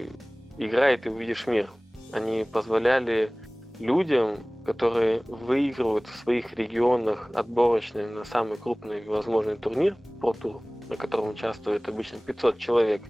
играй, и ты увидишь мир. Они позволяли людям, которые выигрывают в своих регионах отборочный на самый крупный возможный турнир, Pro Tour, на котором участвует обычно 500 человек.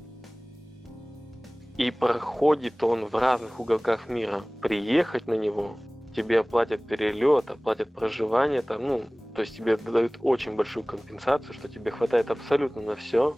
И проходит он в разных уголках мира. Приехать на него, тебе оплатят перелет, оплатят проживание, там, ну, то есть тебе дают очень большую компенсацию, что тебе хватает абсолютно на все.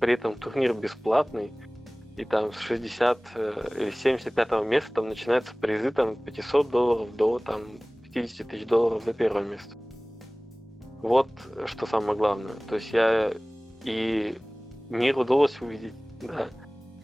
При этом турнир бесплатный, и там с 60 э, или 75 места там начинаются призы там 500 долларов до там 50 тысяч долларов за первое место. Вот что самое главное. То есть я и мир удалось увидеть, да.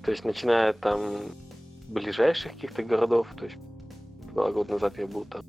То есть начиная там ближайших каких-то городов, то есть два года назад я был там.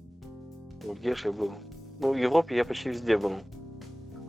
Ну, где же я был? Ну, в Европе я почти везде был.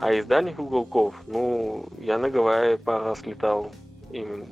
А из дальних уголков, ну, я на Гавайи пару раз летал. Именно.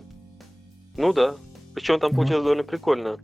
Ну да. Причем там получилось довольно прикольно.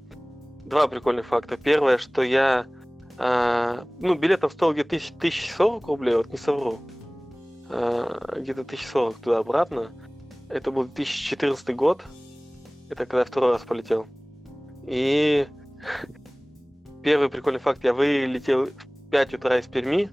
Два прикольных факта. Первое, что я... А, ну, билет там стоил где-то 1040 рублей, вот не совру. А, где-то 1040 туда-обратно. Это был 2014 год. Это когда я второй раз полетел. И первый прикольный факт. Я вылетел в 5 утра из Перми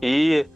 и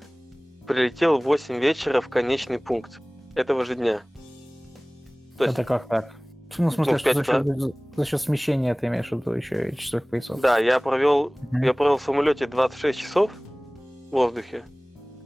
прилетел в 8 вечера в конечный пункт этого же дня. То есть, это как так? Ну, в смысле, ну, что за счет, за счет смещения ты имеешь в виду еще и часовых поясов? Да, я провел, mm-hmm. я провел в самолете 26 часов в воздухе.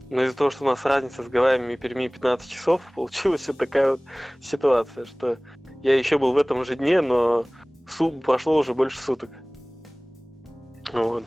Но из-за того, что у нас разница с Гавайями и Перми 15 часов, получилась вот такая вот ситуация, что я еще был в этом же дне, но су- прошло уже больше суток. Вот.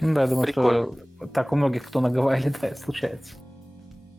Ну да, я думаю, Прикольно. что так у многих, кто на Гавайи летает, случается.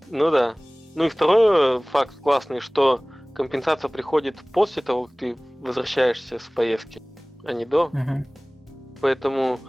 Ну да. Ну и второй факт классный, что компенсация приходит после того, как ты возвращаешься с поездки, а не до. Угу. Поэтому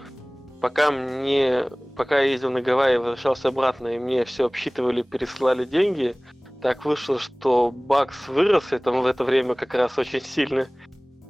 пока мне, пока я ездил на Гавайи и возвращался обратно, и мне все обсчитывали, пересылали деньги, так вышло, что бакс вырос, и там в это время как раз очень сильно.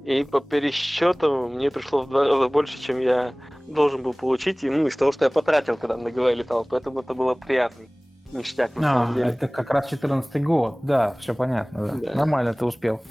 И по пересчетам мне пришло в два раза больше, чем я должен был получить, и, ну, из того, что я потратил, когда на Гавайи летал. Поэтому это было приятно. Ништяк, на а, самом деле. Это как раз 14 год, да, все понятно, да. да. Нормально ты успел.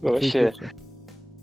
Вообще.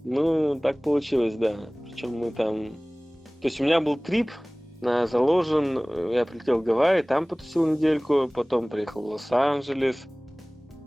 Ну, так получилось, да. Причем мы там... То есть у меня был трип на заложен, я прилетел в Гавайи, там потусил недельку, потом приехал в Лос-Анджелес,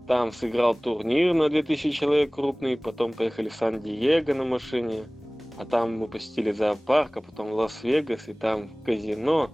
там сыграл турнир на 2000 человек крупный, потом поехали в Сан-Диего на машине, а там мы посетили зоопарк, а потом Лас-Вегас, и там казино.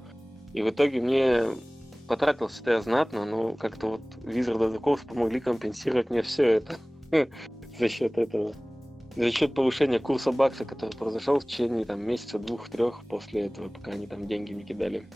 И в итоге мне потратился я знатно, но как-то вот Wizard of the Coast помогли компенсировать мне все это за счет этого. За счет повышения курса бакса, который произошел в течение там, месяца двух-трех после этого, пока они там деньги не кидали.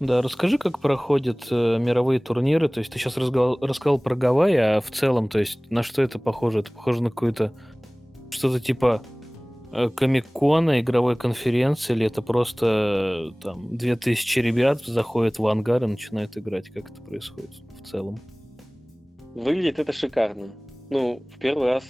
Да, расскажи, как проходят э, мировые турниры. То есть ты сейчас рассказал, рассказал про Гавайи, а в целом, то есть на что это похоже? Это похоже на какое-то что-то типа Э, комик-кона, игровой конференции, или это просто э, там 2000 ребят заходят в ангар и начинают играть? Как это происходит в целом? Выглядит это шикарно. Ну, в первый раз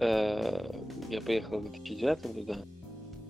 э, я поехал в 2009 туда,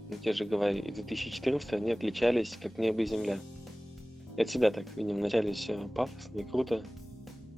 на те же Гавайи, и 2014 они отличались как небо и земля. Это всегда так, видим, вначале все пафосно и круто.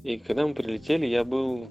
И когда мы прилетели, я был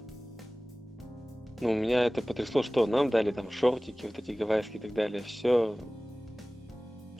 ну, меня это потрясло, что нам дали там шортики, вот эти гавайские и так далее, все,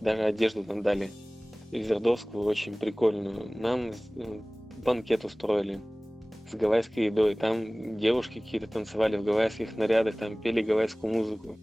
даже одежду нам дали, изердовскую, очень прикольную. Нам ну, банкет устроили с гавайской едой, там девушки какие-то танцевали в гавайских нарядах, там пели гавайскую музыку.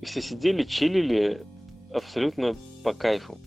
И все сидели, чилили абсолютно по кайфу.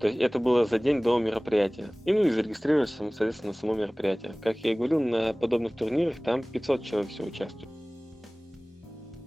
То есть это было за день до мероприятия. И ну и зарегистрировались, соответственно, на само мероприятие. Как я и говорил, на подобных турнирах там 500 человек все участвует.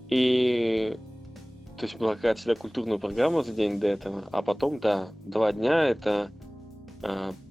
И то есть была какая-то всегда культурная программа за день до этого, а потом, да, два дня это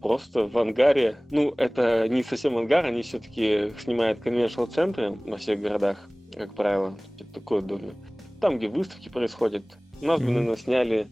просто в ангаре. Ну, это не совсем ангар, они все-таки снимают конвеншнл центры во всех городах, как правило, что-то такое думаю. Там, где выставки происходят. У нас mm-hmm. бы, наверное, сняли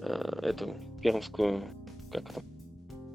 э, эту пермскую, как там,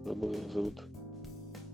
забыл зовут.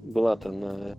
Была-то на...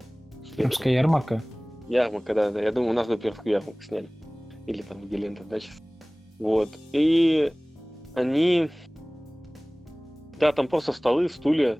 Пермская ярмарка? Ярмарка, да, да. Я думаю, у нас бы пермскую ярмарку сняли. Или там где лента, да, сейчас. Вот. И они... Да, там просто столы, стулья,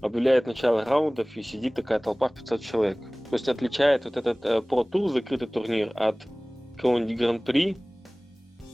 объявляет начало раундов, и сидит такая толпа в 500 человек. То есть отличает вот этот э, Pro закрытый турнир от какого-нибудь Гран-при,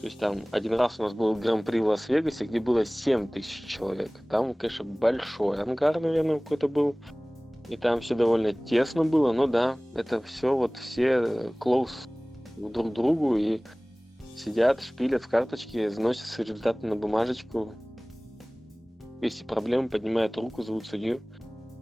то есть там один раз у нас был гран-при в Лас-Вегасе, где было 7 тысяч человек. Там, конечно, большой ангар, наверное, какой-то был. И там все довольно тесно было, но да, это все вот все close друг к другу и сидят, шпилят в карточке, заносят результаты на бумажечку. Если проблемы, поднимают руку, зовут судью.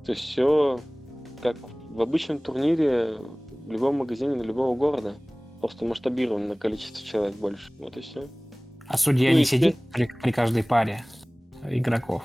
То есть все как в обычном турнире в любом магазине на любого города. Просто масштабирован на количество человек больше. Вот и все. А судья ну, не сидит при, при каждой паре игроков?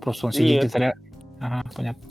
Просто он сидит где-то? Ага, понятно.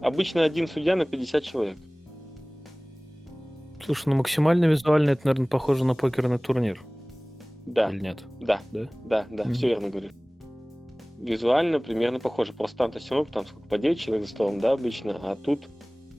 Обычно один судья на 50 человек. Слушай, ну максимально визуально это, наверное, похоже на покерный турнир. Да, Или нет? да, Да? да, да, Мгм. все верно говоришь. Визуально примерно похоже. Просто там-то все равно, там сколько, по 9 человек за столом, да, обычно, а тут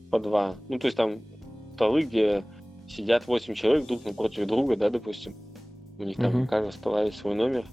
по 2. Ну, то есть там столы, где сидят 8 человек друг напротив друга, да, допустим. У них там у каждого стола есть свой номер.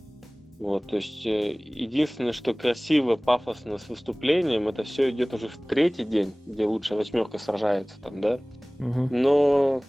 Вот, то есть э, единственное, что красиво, пафосно с выступлением, это все идет уже в третий день, где лучшая восьмерка сражается там, да. Мгм. Но,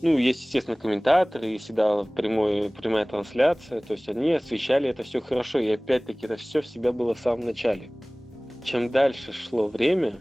ну, есть, естественно, комментаторы, и всегда прямой, прямая трансляция, то есть они освещали это все хорошо, и опять-таки это все в себя было в самом начале. Чем дальше шло время,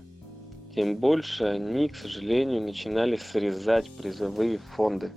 тем больше они, к сожалению, начинали срезать призовые фонды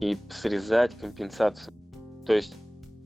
и срезать компенсацию. То есть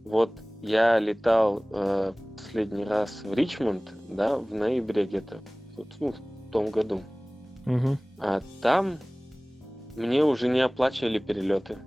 вот я летал э, последний раз в Ричмонд, да, в ноябре где-то, вот, ну, в том году. Мгм. А там мне уже не оплачивали перелеты.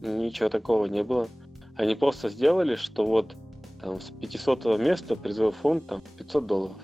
Ничего такого не было. Они просто сделали, что вот там с 500 места призовой фонд там 500 долларов.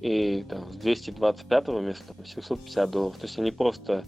И там с 225 места там, 750 долларов. То есть они просто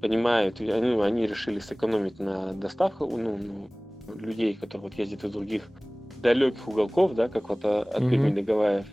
понимают, они, они решили сэкономить на доставках ну, ну, людей, которые вот ездят из других далеких уголков, да, как вот а, от. Перми до Гавайев.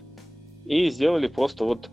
И сделали просто вот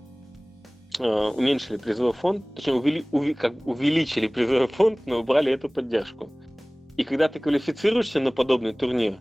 уменьшили призовой фонд, точнее увели- уви- как увеличили призовой фонд, но убрали эту поддержку. И когда ты квалифицируешься на подобный турнир,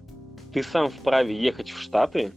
ты сам вправе ехать в Штаты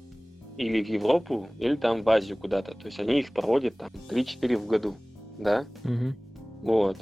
или в Европу, или там в Азию куда-то. То есть они их проводят там 3-4 в году, да? Мгм. Вот.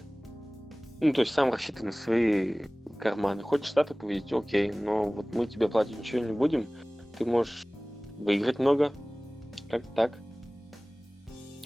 Ну, то есть сам рассчитан на свои карманы. Хочешь Штаты повезти, окей, но вот мы тебе платить ничего не будем. Ты можешь выиграть много. Как так?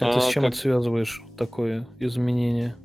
А ты с А, чем как- это связываешь, такое изменение?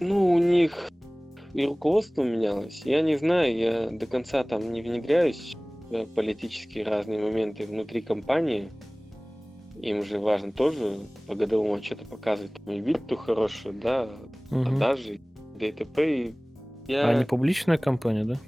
Ну, у них и руководство менялось. Я не знаю, я до конца там не внедряюсь в политические разные моменты внутри компании. Им же важно тоже по годовому отчету показывать там и вид-то хороший, да, Мгм. продажи, ДТП. И я... А они публичная компания, да?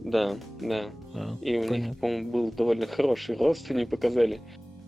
Да, да. А, И у них, понятно. по-моему, был довольно хороший рост, они показали.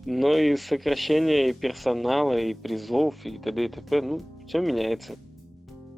Но и сокращение и персонала, и призов, и т.д. и т.п. Ну, все меняется.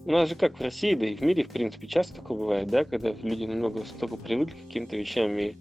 У нас же как в России, да и в мире, в принципе, часто такое бывает, да, когда люди немного столько привыкли к каким-то вещам, и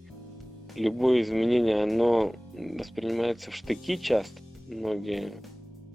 любое изменение, оно воспринимается в штыки часто. Многие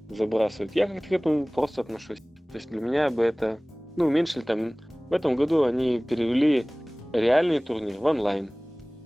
забрасывают. Я как-то к этому просто отношусь. То есть для меня бы это, ну, уменьшили там, в этом году они перевели реальный турнир в онлайн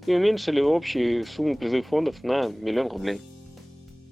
и уменьшили общую сумму призовых фондов на миллион рублей.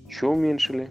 Че уменьшили?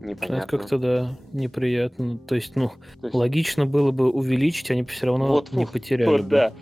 Непонятно. как-то, да, неприятно. То есть, ну, То есть, логично было бы увеличить, они все равно Вот, не потеряли. вот, бы. да.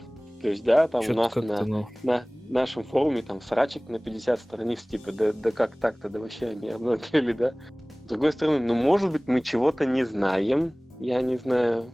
То есть, да, там у Чё-то нас как-то, на, ну, на нашем форуме там срачек на 50 страниц, типа, да, да как так-то, да вообще они обнаглели, да. С другой стороны, ну, может быть, мы чего-то не знаем, я не знаю.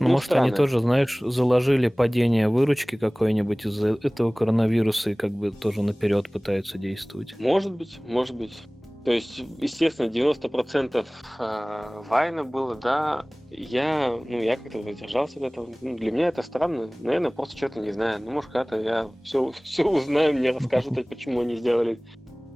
Ну, ну, может, они странно. тоже, знаешь, заложили падение выручки какой-нибудь из-за этого коронавируса и как бы тоже наперед пытаются действовать. Может быть, может быть. То есть, естественно, 90% а, Вайна было, да. Я, ну, я как-то воздержался от этого. Ну, для меня это странно. Наверное, просто что-то не знаю. Ну, может, когда-то я все, все узнаю, мне расскажут, почему они сделали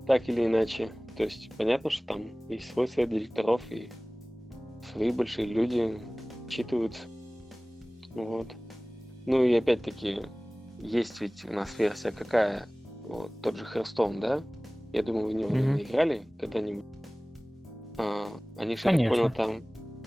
так или иначе. То есть, понятно, что там есть свой совет директоров и свои большие люди читаются. Вот. Ну и опять-таки, есть ведь у нас версия какая, вот, тот же Hearthstone, да? Я думаю, вы в него наверное, играли когда-нибудь. А, они же, я понял, там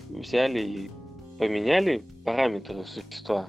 взяли и поменяли параметры существа.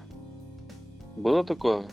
Было такое?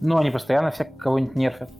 Ну, они постоянно всяк кого-нибудь нерфят.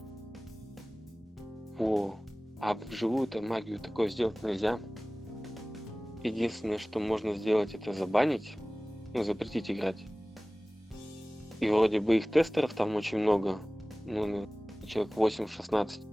О, а вживую-то магию такое сделать нельзя. Единственное, что можно сделать, это забанить, ну, запретить играть. И вроде бы их тестеров там очень много, ну, ну, человек 8-16.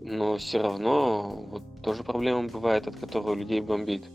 Но все равно вот тоже проблема бывает, от которой людей бомбит.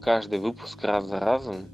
Каждый выпуск раз за разом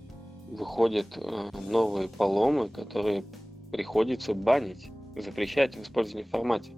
выходят э, новые поломы, которые приходится банить, запрещать в использовании формате.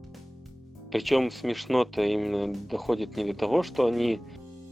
Причем смешно-то именно доходит не до того, что они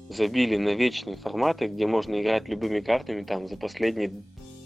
забили на вечные форматы, где можно играть любыми картами там за последние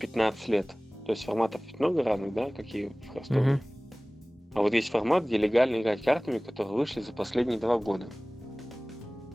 15 лет. То есть форматов много разных, да, какие в Hearthstone. Мгм. А вот есть формат, где легально играть картами, которые вышли за последние два года.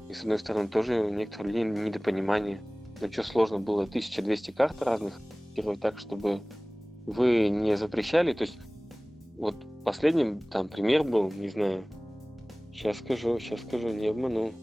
И с одной стороны тоже у некоторых людей недопонимание. Ну что сложно было, 1200 карт разных сделать так, чтобы вы не запрещали. То есть, вот последним там пример был, не знаю, сейчас скажу, сейчас скажу, не обману.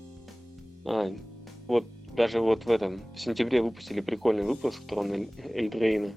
А, вот даже вот в этом, в сентябре выпустили прикольный выпуск Трон Эльдрейна.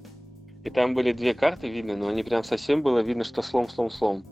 И там были две карты видно, но они прям совсем было видно, что слом, слом, слом.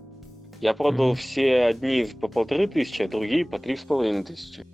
Я продал mm-hmm. все одни по полторы тысячи, а другие по три с половиной тысячи.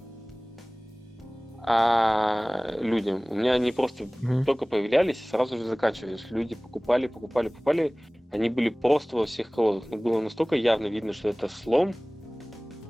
А людям, у меня они просто mm-hmm. только появлялись и сразу же заканчивались. Люди покупали, покупали, покупали. Они были просто во всех колодах. Но было настолько явно видно, что это слом,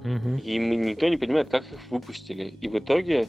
mm-hmm. и мы, никто не понимает, как их выпустили. И в итоге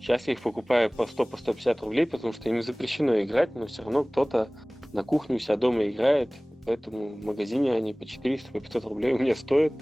сейчас я их покупаю по 100 по 150 рублей, потому что им запрещено играть, но все равно кто-то на кухне у себя дома играет, Поэтому в магазине они по 400, по 500 рублей у меня стоят.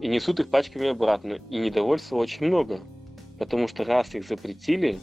И несут их пачками обратно. И недовольства очень много. Потому что раз их запретили,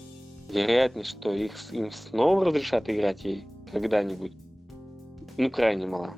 вероятность, что их, им снова разрешат играть ей когда-нибудь, ну, крайне мала.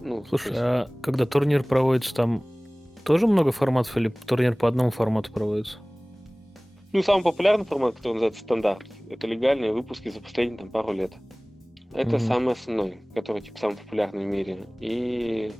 Ну, Слушай, есть... а когда турнир проводится, там тоже много форматов или турнир по одному формату проводится? Ну, самый популярный формат, который называется стандарт, это легальные выпуски за последние там, пару лет. Это mm-hmm. самый основной, который типа самый популярный в мире. И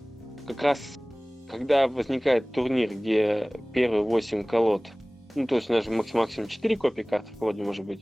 как раз когда возникает турнир, где первые 8 колод, ну то есть даже максимум 4 копии карт в колоде может быть,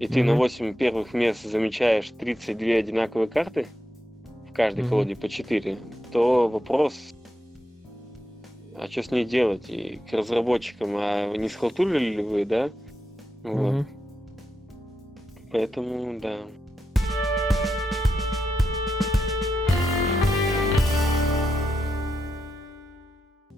и mm-hmm. ты на 8 первых мест замечаешь 32 одинаковые карты, в каждой mm-hmm. колоде по 4, то вопрос, а что с ней делать? И к разработчикам, а не схалтурили ли вы, да? Вот. Mm-hmm. Поэтому, да.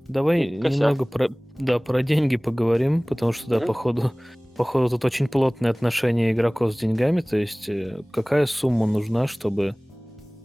Давай ну, немного про, да, про деньги поговорим, потому что, да, mm-hmm. походу, походу тут очень плотные отношения игроков с деньгами, то есть э, какая сумма нужна, чтобы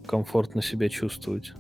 комфортно себя чувствовать?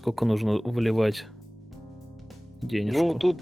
Сколько нужно вливать денежку? Ну, тут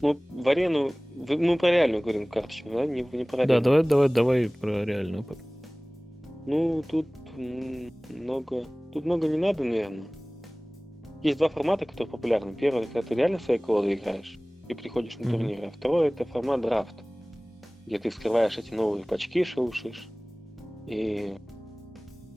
ну, в арену, мы про реальную говорим карточку, да? Не, не про Да, давай, давай, давай про реальную. Ну, тут много, тут много не надо, наверное. Есть два формата, которые популярны. Первый, когда ты реально своей колодой играешь и приходишь на mm-hmm. турниры. А второй это формат драфт, где ты вскрываешь эти новые пачки, шелушишь и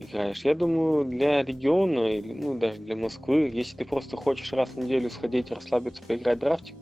играешь. Я думаю, для региона или ну, даже для Москвы, если ты просто хочешь раз в неделю сходить, расслабиться, поиграть драфтик,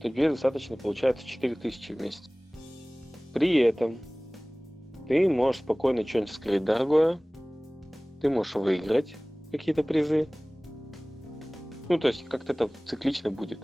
то тебе достаточно получается 4000 в месяц. При этом ты можешь спокойно что-нибудь скрыть дорогое, ты можешь выиграть какие-то призы, ну, то есть как-то это циклично будет.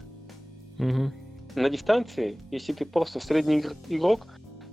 Угу. На дистанции, если ты просто средний игрок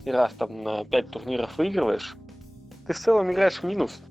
и раз там на 5 турниров выигрываешь, ты в целом играешь в минус.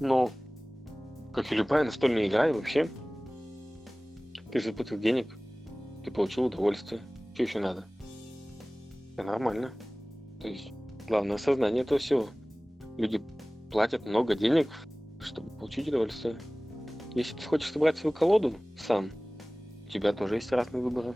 Но, как и любая настольная игра, и вообще, ты же заплатил денег, ты получил удовольствие. Что еще надо? Это нормально. То есть, главное осознание этого всего. Люди платят много денег, чтобы получить удовольствие. Если ты хочешь собрать свою колоду сам, у тебя тоже есть разные выборы.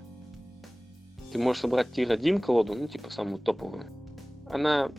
Ты можешь собрать тир-1 колоду, ну, типа самую топовую. Она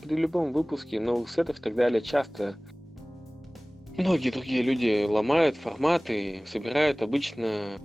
при любом выпуске новых сетов и так далее часто многие другие люди ломают форматы, собирают обычно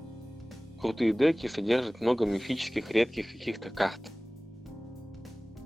крутые деки, содержат много мифических, редких каких-то карт.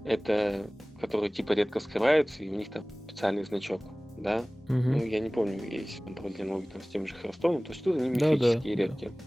Это, которые типа редко скрываются, и у них там специальный значок да. Угу. Ну, я не помню, есть контроль ноги там с тем же Херстоном, то есть тут они мифические да, да, редкие. Да.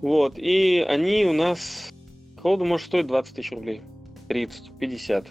Вот, и они у нас... Колода может стоить 20 тысяч рублей. 30, 50.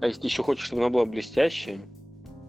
А если еще хочешь, чтобы она была блестящая,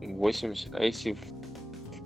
80. А если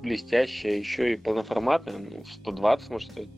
блестящая, еще и полноформатная, ну, 120 может стоить.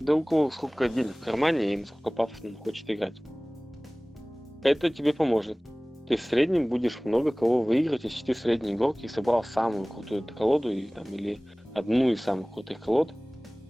Да у кого сколько денег в кармане и насколько пафосно хочет играть. Это тебе поможет ты в среднем будешь много кого выиграть, если ты средний игрок и собрал самую крутую колоду или, там, или одну из самых крутых колод.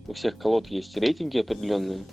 У всех колод есть рейтинги определенные.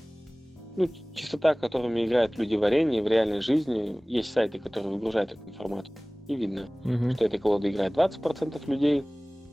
Ну, частота, которыми играют люди в арене, в реальной жизни. Есть сайты, которые выгружают эту информацию. И видно, угу. что этой колоды играет 20% людей,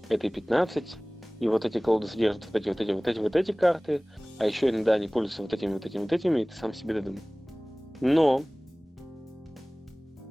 этой 15%. И вот эти колоды содержат вот эти, вот эти, вот эти, вот эти карты. А еще иногда они пользуются вот этими, вот этими, вот этими, и ты сам себе додумаешь. Но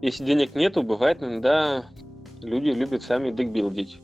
если денег нету, бывает иногда люди любят сами декбилдить.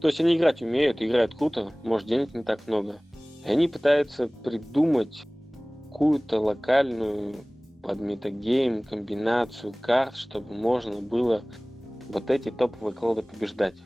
То есть они играть умеют, играют круто, может денег не так много. И они пытаются придумать какую-то локальную под метагейм, комбинацию карт, чтобы можно было вот эти топовые колоды побеждать.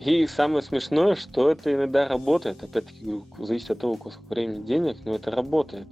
И самое смешное, что это иногда работает. Опять-таки, зависит от того, сколько времени денег, но это работает.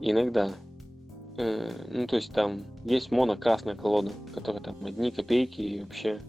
Иногда. Э, ну, то есть там есть моно-красная колода, которая там одни копейки и вообще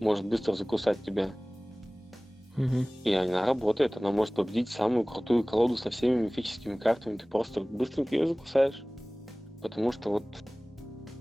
может быстро закусать тебя. Угу. И она работает, она может победить самую крутую колоду со всеми мифическими картами. Ты просто быстренько ее закусаешь. Потому что вот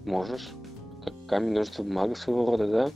можешь, как камень, ножницы, бумага своего рода, да?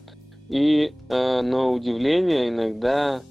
И э, на удивление иногда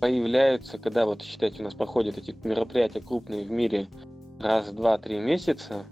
появляются, когда вот, считайте, у нас проходят эти мероприятия крупные в мире раз, два, три месяца,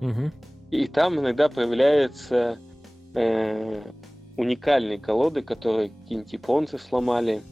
Угу. и там иногда появляются э, уникальные колоды, которые какие-нибудь японцы сломали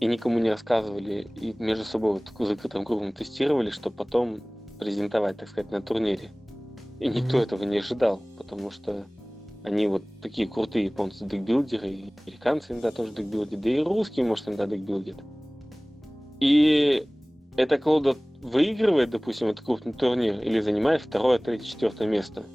и никому не рассказывали, и между собой вот в закрытом кругом тестировали, чтобы потом презентовать, так сказать, на турнире. И никто Мгм. этого не ожидал, потому что они вот такие крутые японцы декбилдеры, и американцы иногда тоже декбилдят, да и русские, может, иногда декбилдят. И эта колода выигрывает, допустим, этот крупный турнир или занимает второе, третье, четвертое место.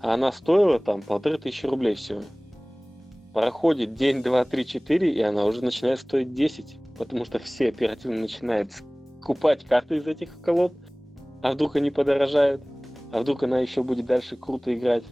А она стоила там полторы тысячи рублей всего. Проходит день, два, три, четыре, и она уже начинает стоить 10. Потому что все оперативно начинают скупать карты из этих колод. А вдруг они подорожают? А вдруг она еще будет дальше круто играть?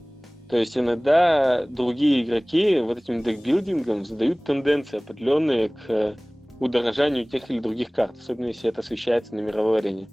То есть иногда другие игроки вот этим декбилдингом задают тенденции определенные к э, удорожанию тех или других карт, особенно если это освещается на мировой арене.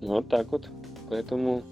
Вот так вот. Поэтому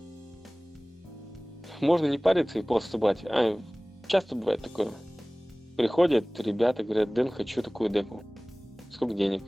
можно не париться и просто брать. А, часто бывает такое. Приходят ребята, говорят, Дэн, хочу такую деку. Сколько денег?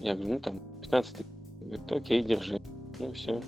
Я говорю, ну там 15 тысяч. Говорит, окей, держи. Ну все.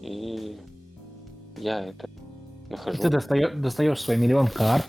И я это нахожу. Ты достаешь, достаешь свой миллион карт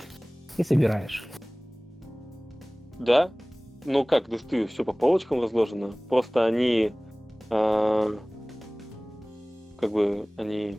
и собираешь. Да. Ну как, достаю, все по полочкам разложено. Просто они а, как бы они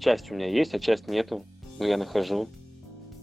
часть у меня есть, а часть нету. Ну я нахожу.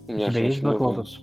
У меня Да есть Black. Lotus.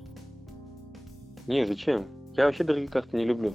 Не, зачем? Я вообще дорогие карты не люблю.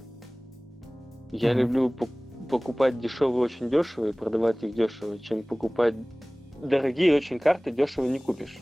Я Мгм. люблю пок- покупать дешевые очень дешево и продавать их дешево, чем покупать дорогие очень карты дешево не купишь.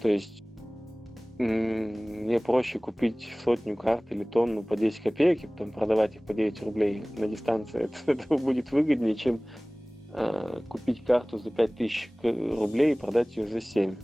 То есть мне проще купить сотню карт или тонну по 10 копеек и потом продавать их по 9 рублей на дистанции. Это, это будет выгоднее, чем э, купить карту за 5000 к- рублей и продать ее за 7.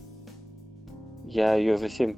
Я ее за 7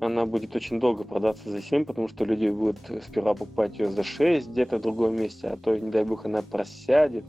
она будет очень долго продаться за 7, потому что люди будут сперва покупать ее за 6 где-то в другом месте, а то, не дай бог, она просядет.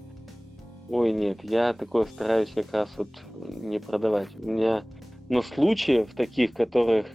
Ой, нет, я такое стараюсь как раз вот не продавать. У меня, но случаев таких, которых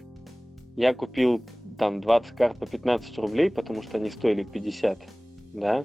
я купил там 20 карт по 15 рублей, потому что они стоили 50, да,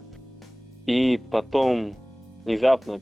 и потом внезапно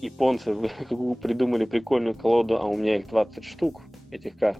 японцы придумали прикольную колоду, а у меня их 20 штук, этих карт.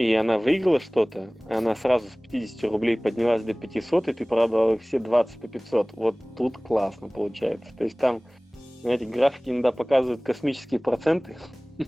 И она выиграла что-то, она сразу с 50 рублей поднялась до 500, и ты продал их все 20 по 500. Вот тут классно получается. То есть там, знаете, графики иногда показывают космические проценты,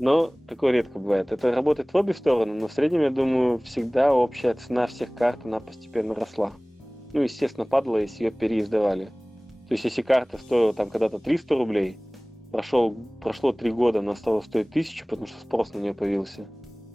но такое редко бывает. Это работает в обе стороны, но в среднем, я думаю, всегда общая цена всех карт, она постепенно росла. Ну, естественно, падала, если ее переиздавали. То есть, если карта стоила там когда-то 300 рублей, прошел, прошло 3 года, она стала стоить 1000, потому что спрос на нее появился.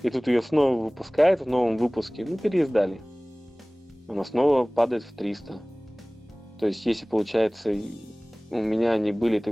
И тут ее снова выпускают в новом выпуске, ну, переиздали. Она снова падает в 300. То есть, если, получается, у меня они были,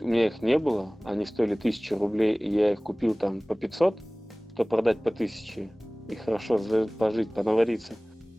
у меня их не было, они стоили 1000 рублей, и я их купил там по 500, то продать по 1000 и хорошо пожить, понавариться.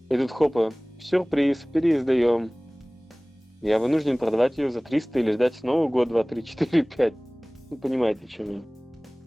И тут хопа, сюрприз, переиздаем. Я вынужден продавать ее за 300 или ждать снова год, два, три, четыре, пять. Ну, понимаете, чем я. Да,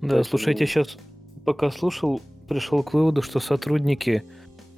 Поэтому- слушайте, сейчас пока слушал, пришел к выводу, что сотрудники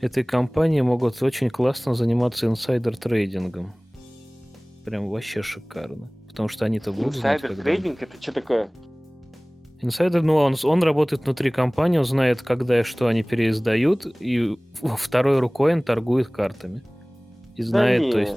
этой компании могут очень классно заниматься insider trading ом. Прям вообще шикарно. Потому что они-то будут знать, Инсайдер когда- трейдинг это что такое? Инсайдер, ну, он, он работает внутри компании, он знает, когда и что они переиздают, и второй рукой он торгует картами. И знает, не. то есть...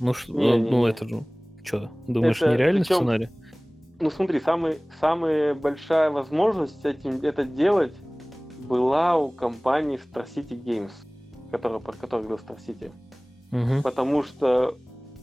Ну, Не, не, ну не. это же... Что, думаешь, Это нереальный причем- сценарий? Ну смотри, самый, самая большая возможность этим, это делать была у компании Star City Games, которая, про которую говорил Star City. Мгм. Потому что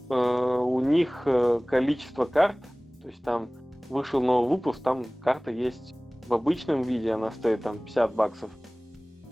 э, у них э, количество карт, то есть там вышел новый выпуск, там карта есть в обычном виде, она стоит там 50 баксов,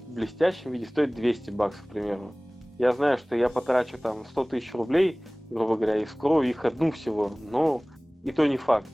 в блестящем виде стоит 200 баксов примерно. Я знаю, что я потрачу там 100 тысяч рублей, грубо говоря, и скрою их одну всего, но и то не факт.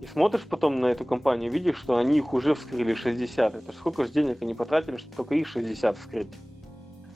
И смотришь потом на эту компанию, видишь, что они их уже вскрыли 60. Это сколько же денег они потратили, чтобы только их 60 вскрыть.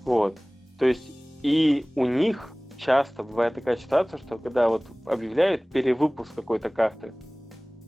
Вот. То есть и у них часто бывает такая ситуация, что когда вот объявляют перевыпуск какой-то карты,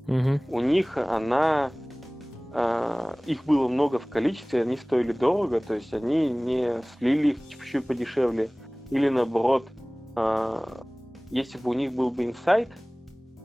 угу. у них она э, их было много в количестве, они стоили дорого, то есть они не слили их чуть-чуть подешевле, или наоборот, э, если бы у них был бы инсайт,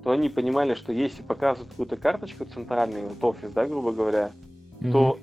то они понимали, что если показывают какую-то карточку центральную, вот офис, да, грубо говоря, mm-hmm. то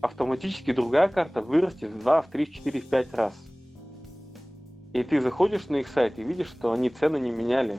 автоматически другая карта вырастет в 2, в 3, в 4, в 5 раз. И ты заходишь на их сайт и видишь, что они цены не меняли.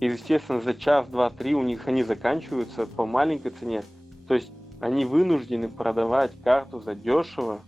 И, естественно, за час, два, три у них они заканчиваются по маленькой цене. То есть они вынуждены продавать карту за дешево,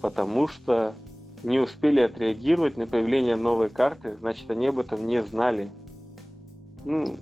потому что не успели отреагировать на появление новой карты, значит, они об этом не знали ну,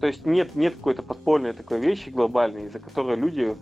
то есть нет, нет какой-то подпольной такой вещи глобальной, из-за которой люди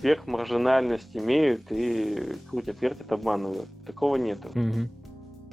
верх маржинальность имеют и крутят, вертят, обманывают. Такого нету. Угу.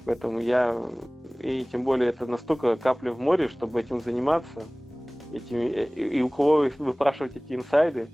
Поэтому я, и тем более это настолько капля в море, чтобы этим заниматься, этими, и у кого вы спрашиваете эти инсайды,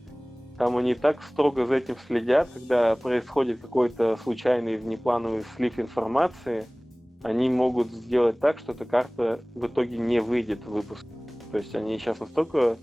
там они так строго за этим следят, когда происходит какой-то случайный внеплановый слив информации – они могут сделать так, что эта карта в итоге не выйдет в выпуск. То есть они сейчас настолько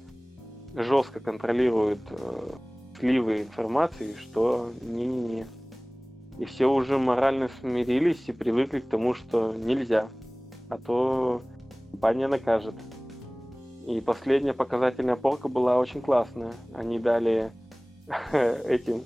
жестко контролируют э, сливы информации, что не-не-не. И все уже морально смирились и привыкли к тому, что нельзя. А то компания накажет. И последняя показательная порка была очень классная. Они дали этим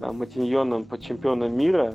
там, матиньонам по чемпионам мира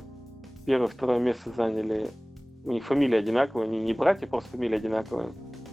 первое-второе место заняли у них фамилия одинаковая, они не братья, просто фамилия одинаковая.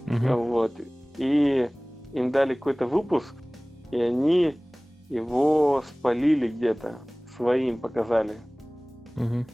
Uh-huh. Вот. И им дали какой-то выпуск, и они его спалили где-то, своим показали. Uh-huh.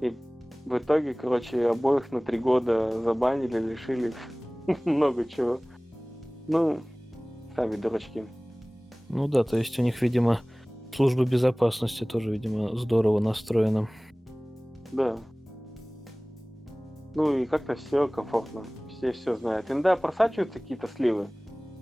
И в итоге, короче, обоих на три года забанили, лишили много чего. Ну, сами дурачки. Ну да, то есть у них, видимо, служба безопасности тоже, видимо, здорово настроена. Да. Ну и как-то все комфортно, все все знают. Иногда просачиваются какие-то сливы,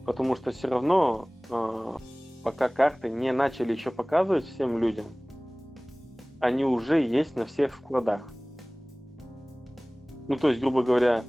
потому что все равно, э, пока карты не начали еще показывать всем людям, они уже есть на всех складах. Ну, то есть, грубо говоря,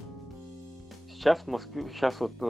сейчас в Москве, сейчас вот э,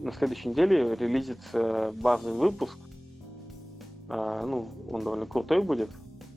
на, на следующей неделе релизится базовый выпуск. Э, ну, он довольно крутой будет,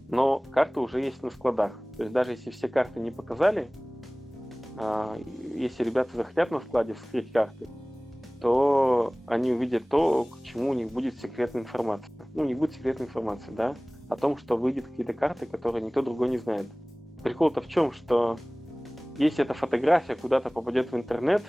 но карты уже есть на складах. То есть даже если все карты не показали, а, если ребята захотят на складе вскрыть карты, то они увидят то, к чему у них будет секретная информация. Ну, не будет секретной информации, да, о том, что выйдет какие-то карты, которые никто другой не знает. Прикол-то в чем, что если эта фотография куда-то попадет в интернет,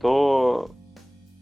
то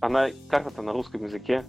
она карта-то на русском языке.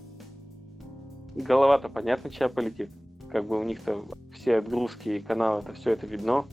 Голова-то понятно, чья полетит. Как бы у них-то все отгрузки каналы, это все это видно.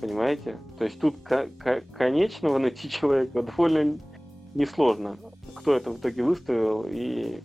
Понимаете? То есть тут конечного найти человека довольно несложно. Кто это в итоге выставил и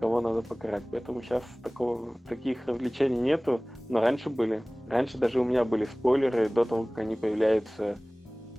кого надо покарать. Поэтому сейчас такого, таких развлечений нету, но раньше были. Раньше даже у меня были спойлеры до того, как они появляются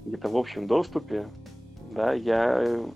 где-то в общем доступе. Да, я э,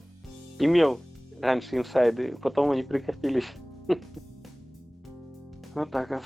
имел раньше инсайды, потом они прекратились. Вот так вот.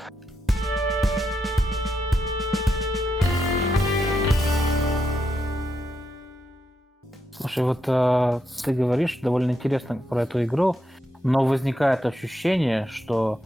Слушай, вот э, ты говоришь довольно интересно про эту игру, но возникает ощущение, что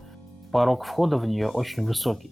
порог входа в нее очень высокий.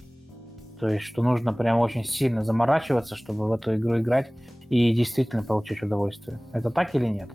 То есть, что нужно прям очень сильно заморачиваться, чтобы в эту игру играть и действительно получить удовольствие. Это так или нет?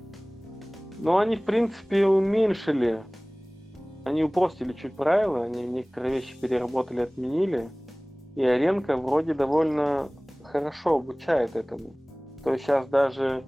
Ну, они, в принципе, уменьшили. Они упростили чуть правила, они некоторые вещи переработали, отменили. И Аренка вроде довольно хорошо обучает этому. То есть сейчас даже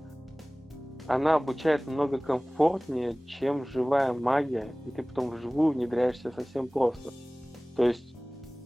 она обучает намного комфортнее, чем живая магия, и ты потом вживую внедряешься совсем просто. То есть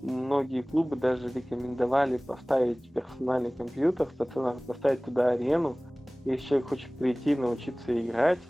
многие клубы даже рекомендовали поставить персональный компьютер стационар, поставить туда арену, Если человек хочет прийти, научиться играть,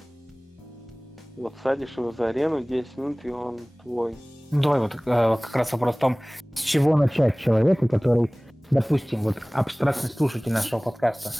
вот садишь его за арену 10 минут, и он твой. Ну, давай вот э, как раз вопрос в том, с чего начать человеку, который, допустим, вот абстрактный слушатель нашего подкаста,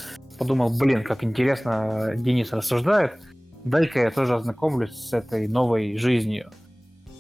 подумал, блин, как интересно Денис рассуждает, дай-ка я тоже ознакомлюсь с этой новой жизнью.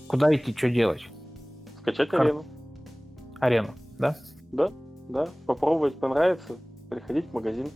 Куда идти, что делать? Скачать Кар- арену. Арену, да? Да, да. Попробовать понравится, приходить в магазин.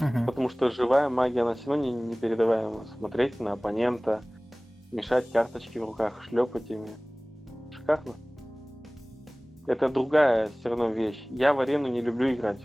Мгм. Потому что живая магия, она все равно не, непередаваема. Смотреть на оппонента, мешать карточки в руках, шлепать ими. Шикарно. Это другая все равно вещь. Я в арену не люблю играть.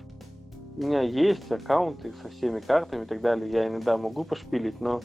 У меня есть аккаунты со всеми картами и так далее. Я иногда могу пошпилить, но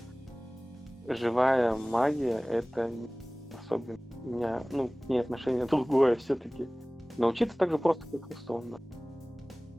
живая магия это не особенно у меня, ну, к ней отношение другое все-таки. Научиться так же просто, как Рустон, да.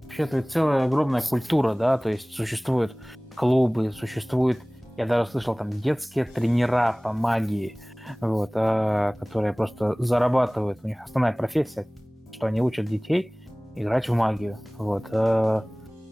Вообще-то ведь целая огромная культура, да, то есть существуют клубы, существуют, я даже слышал, там детские тренера по магии, вот, а, которые просто зарабатывают, у них основная профессия, что они учат детей играть в магию, вот. а,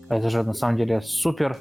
это же на самом деле супер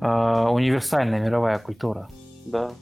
а, универсальная мировая культура. Да.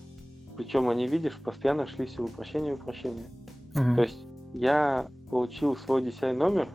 Причем они, видишь, постоянно шли все упрощение и упрощение. Мгм. То есть я получил свой DCI номер,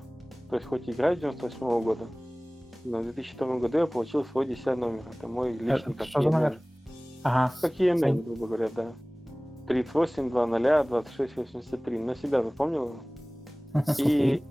то есть хоть играю с 98 года, но в 2002 году я получил свой DCI номер. Это мой личный Это что за номер? Ага. Как EMN, грубо говоря, да. 38, 20, 26, 83. На себя запомнил его. И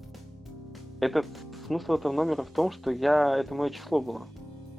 этот смысл этого номера в том, что я это мое число было.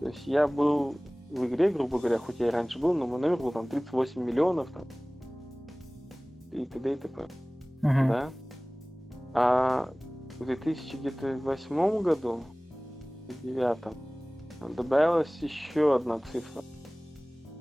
То есть я был в игре, грубо говоря, хоть я и раньше был, но мой номер был там 38 миллионов там, и т.д. и т.п. Мгм. Да? А в 2008 году, в девятом, добавилась еще одна цифра.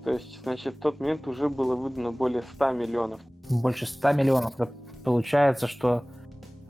То есть, значит, в тот момент уже было выдано более 100 миллионов. Больше 100 миллионов. Это получается, что,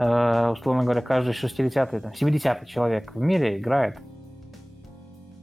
условно говоря, каждый 60-й, там, 70-й человек в мире играет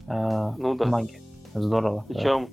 э, Ну да. в магию. Здорово. да. Причем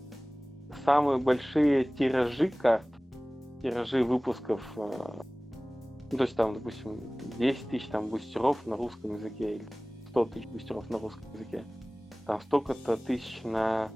самые большие тиражи карт, тиражи выпусков, э, ну, то есть там, допустим, 10 тысяч там бустеров на русском языке или 100 тысяч бустеров на русском языке. Там столько-то тысяч на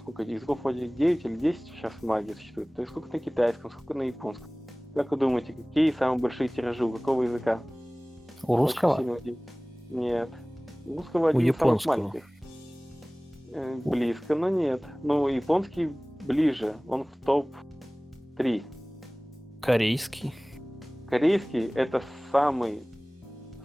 сколько языков вроде 9 или 10 сейчас в магии существует. То есть сколько на китайском, сколько на японском. Как вы думаете, какие самые большие тиражи у какого языка? У русского? Нет. У русского один У из самых японского. маленьких. Э, Близко, но нет. Ну, японский ближе. Он в топ-3. Корейский. Корейский это самый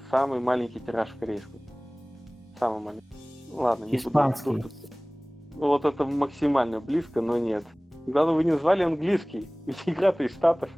самый маленький тираж в корейском. Самый маленький. Ладно, не Испанский. буду- Вот это максимально близко, но нет. Главное, вы не назвали английский. Ведь игра-то из Штатов.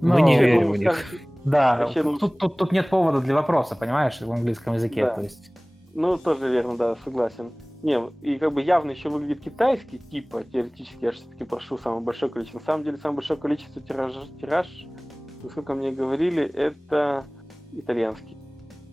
Мы Ну, не Вообще, верим в них. Да, Вообще, тут, тут, тут нет повода для вопроса, понимаешь, в английском языке. Да. То есть. Ну, тоже верно, да, согласен. Не, и как бы явно еще выглядит китайский, типа, теоретически, я все-таки прошу самое большое количество. На самом деле, самое большое количество тираж, тираж насколько мне говорили, это итальянский.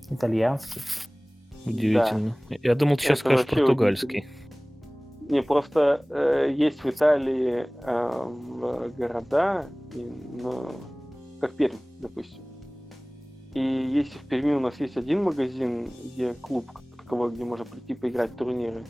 Итальянский. Удивительно. Я думал, ты сейчас Это скажешь португальский. Не, просто э, есть в Италии э, в города, и, ну, как Пермь, допустим. И если в Перми у нас есть один магазин, где клуб таковой, где можно прийти поиграть в турниры,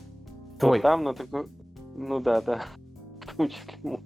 Твой. то там на такой... Ну да, да, в том числе мой.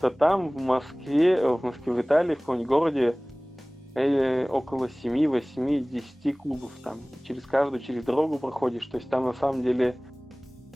То там в Москве, э, в Москве, в Италии, в каком-нибудь городе э, около 7, 8, 10 клубов там. Через каждую, через дорогу проходишь. То есть там на самом деле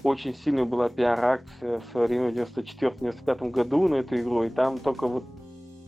очень сильная была пиар-акция в свое время в 94-95 году на эту игру, и там только вот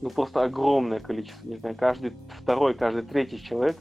ну просто огромное количество, не знаю, каждый второй, каждый третий человек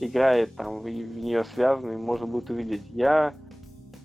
играет там, и в нее связан, и можно будет увидеть. Я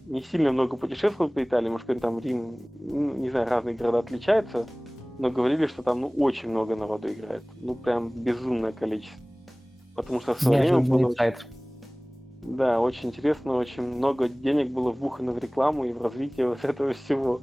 не сильно много путешествовал по Италии, может, какой-то там Рим, ну, не знаю, разные города отличаются, но говорили, что там ну очень много народу играет. Ну прям безумное количество. Потому что в свое время было сайт. да, очень интересно, очень много денег было вбухано в рекламу и в развитие вот этого всего.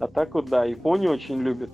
А так вот, да, Японию очень любят.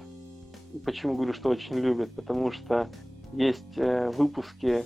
Почему говорю, что очень любят? Потому что есть э, выпуски,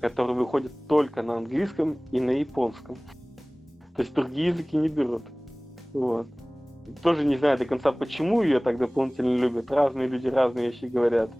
которые выходят только на английском и на японском. То есть другие языки не берут. Вот. Тоже не знаю до конца, почему ее так дополнительно любят. Разные люди разные вещи говорят.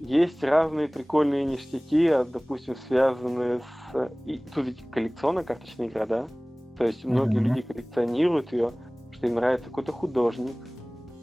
Есть разные прикольные ништяки, а, допустим, связанные с... И тут ведь коллекционная карточная игра, да? То есть многие mm-hmm. люди коллекционируют ее, что им нравится какой-то художник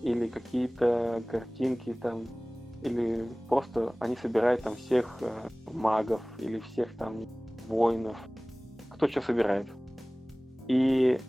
или какие-то картинки там, или просто они собирают там всех э, магов или всех там воинов, кто что собирает. И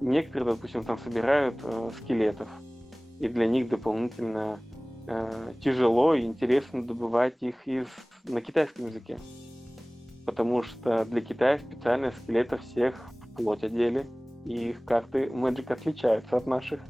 некоторые, допустим, там собирают э, скелетов, и для них дополнительно э, тяжело и интересно добывать их из на китайском языке. Потому что для Китая специально скелетов всех в плоть одели, и их карты Magic отличаются от наших.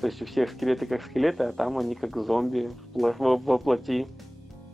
То есть у всех скелеты как скелеты, а там они как зомби во плоти.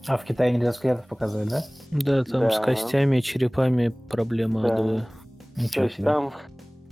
А в Китае нельзя скелетов показывать, да? Да, там да. с костями и черепами проблема да. адовая. Ничего То есть себе. там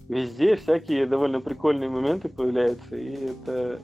везде всякие довольно прикольные моменты появляются, и это,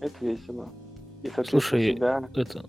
это весело. И, Слушай, всегда... это,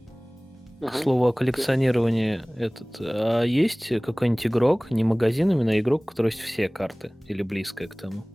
к слову о коллекционировании, этот, а есть какой-нибудь игрок, не магазин именно, а игрок, у которого есть все карты, или близкое к тому?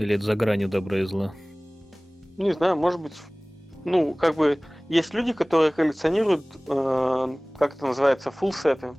Или это за гранью добра и зла? Не знаю, может быть, ну, как бы, есть люди, которые коллекционируют, э, как это называется, full сеты,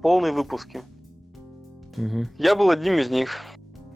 полные выпуски. Угу. Я был одним из них.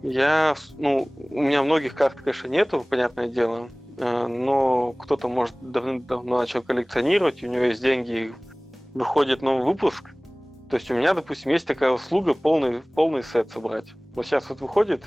Я, ну, у меня многих карт, конечно, нету, понятное дело, э, но кто-то, может, давным-давно начал коллекционировать, у него есть деньги, выходит новый выпуск. То есть у меня, допустим, есть такая услуга полный, полный сет собрать. Вот сейчас вот выходит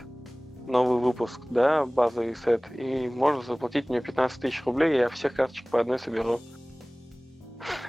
новый выпуск, да, базовый сет, и можно заплатить мне 15 тысяч рублей, и я всех карточек по одной соберу.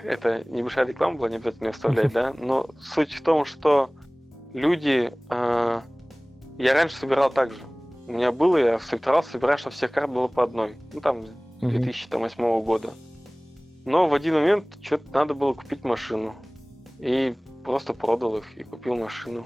Это небольшая реклама была, не обязательно оставлять, да, но суть в том, что люди э, я раньше собирал так же. У меня было, я собирался собирать, чтобы всех карт было по одной. Ну, там, с 2008 mm-hmm. года. Но в один момент что-то надо было купить машину. И просто продал их и купил машину.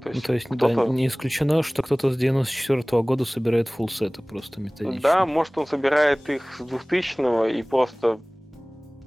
То есть, ну, то есть да, не исключено, что кто-то с 94 -го года собирает фулсеты просто методично. Да, может он собирает их с 2000 и просто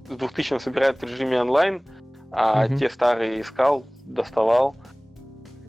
с 2000 собирает в режиме онлайн, а угу. те старые искал, доставал.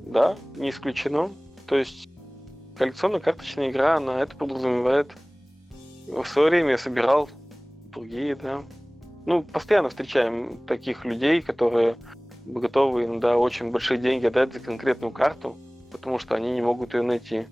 Да, не исключено. То есть коллекционно-карточная игра, она это подразумевает. В свое время я собирал другие, да. Ну, постоянно встречаем таких людей, которые готовы иногда очень большие деньги отдать за конкретную карту, потому что они не могут ее найти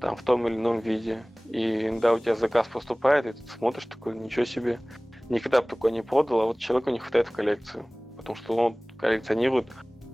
там в том или ином виде. И иногда у тебя заказ поступает, и ты смотришь такой, ничего себе, никогда бы такое не продал, а вот человеку не хватает в коллекцию. Потому что он коллекционирует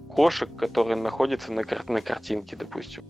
кошек, которые находятся на, кар- на картинке, допустим.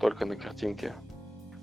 Только на картинке.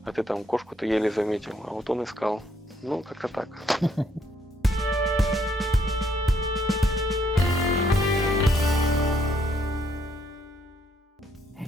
А ты там кошку-то еле заметил, а вот он искал. Ну, как-то так.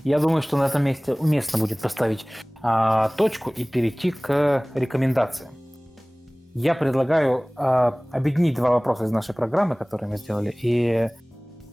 Я думаю, что на этом месте уместно будет поставить а, точку и перейти к рекомендациям. Я предлагаю а, объединить два вопроса из нашей программы, которые мы сделали, и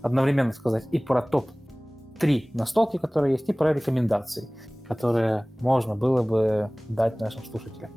одновременно сказать и про топ-3 настолки, которые есть, и про рекомендации, которые можно было бы дать нашим слушателям.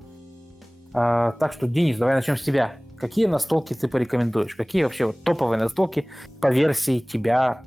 А, так что, Денис, давай начнем с тебя. Какие настолки ты порекомендуешь? Какие вообще вот топовые настолки по версии тебя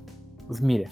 в мире?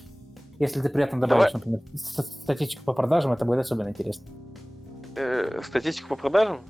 Если ты при этом добавишь, давай. например, статистику по продажам, это будет особенно интересно. Э, статистику по продажам?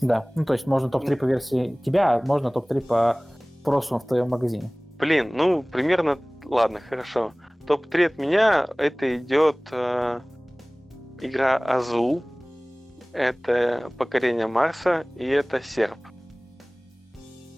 Да, ну то есть можно топ-3 по версии тебя, а можно топ-3 по спросу в твоем магазине. Блин, ну, примерно, ладно, хорошо. Топ-3 от меня, это идет э, игра Азул, это Покорение Марса и это Серп.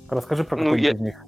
Расскажи про ну, я... из них.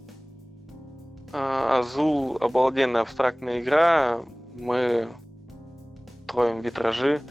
А, Азул обалденная абстрактная игра. Мы строим витражи.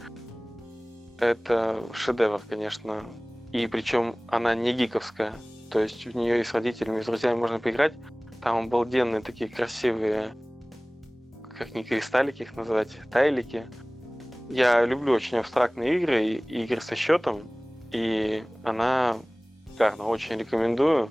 Это шедевр, конечно. И причем она не гиковская. То есть в нее и с родителями, и с друзьями можно поиграть. Там обалденные такие красивые, как не кристаллики их называть, тайлики. Я люблю очень абстрактные игры и игры со счетом, и она шикарно, очень рекомендую.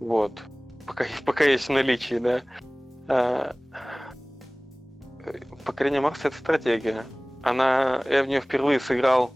Вот. Пока, пока есть в наличии, да. А, Покорение Марса это стратегия. Она, я в нее впервые сыграл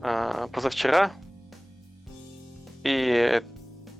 а, позавчера, и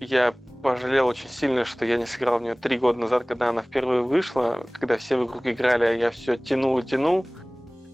я пожалел очень сильно, что я не сыграл в нее три года назад, когда она впервые вышла, когда все вокруг играли, а я все тянул и тянул.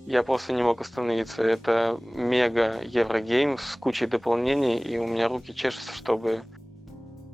Я просто не мог остановиться. Это мега еврогейм с кучей дополнений, и у меня руки чешутся, чтобы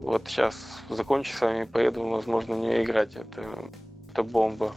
вот сейчас закончу с вами, поеду, возможно, в нее играть. Это, это бомба.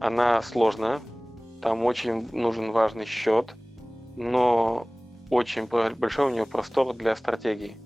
Она сложная, там очень нужен важный счет, но очень большой у него простор для стратегий.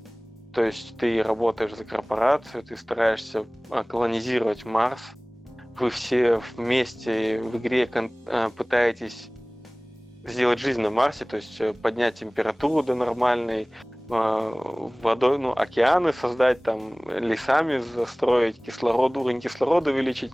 То есть ты работаешь за корпорацию, ты стараешься а, колонизировать Марс, вы все вместе в игре а, пытаетесь сделать жизнь на Марсе, то есть э, поднять температуру до нормальной, водой, ну, океаны создать, там, лесами застроить, кислород, уровень кислорода увеличить.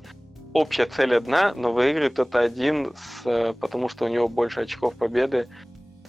Общая цель одна, но выиграет кто-то один, с, э, потому что у него больше очков победы.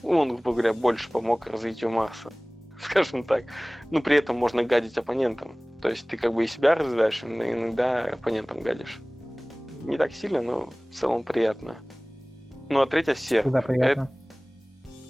Ну, он, грубо говоря, больше помог развитию Марса. Скажем так. Ну, при этом можно гадить оппонентам. То есть ты как бы и себя развиваешь, но иногда оппонентам гадишь. Не так сильно, но в целом приятно. Ну, а третья серия. Всегда приятно. Это...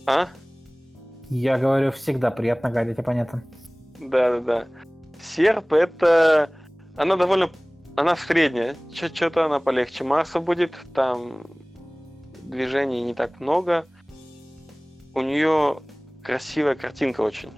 А? Я говорю, всегда приятно гадить оппонентам. Да-да-да. Серп это... Она довольно... Она средняя. Что-то она полегче Марса будет. Там движений не так много. У нее красивая картинка очень.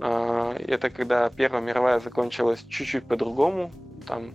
А, это когда Первая мировая закончилась чуть-чуть по-другому. Там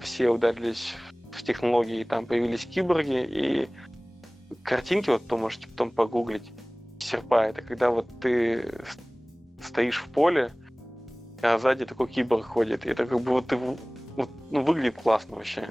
все ударились в технологии, там появились киборги, и картинки, вот то можете потом погуглить, серпа, это когда вот ты стоишь в поле, а сзади такой киборг ходит. И это как бы вот ты вот, ну, выглядит классно вообще.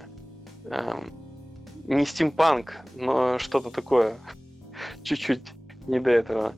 Эм, не стимпанк, но что-то такое. Чуть-чуть не до этого.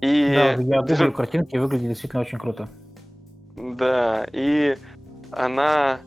И да, я думаю, картинки выглядят действительно очень круто. Да, и она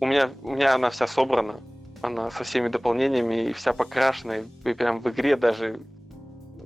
у меня, у меня она вся собрана. Она со всеми дополнениями и вся покрашена. И прям в игре даже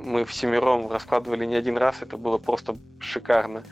мы в семером раскладывали не один раз, это было просто шикарно.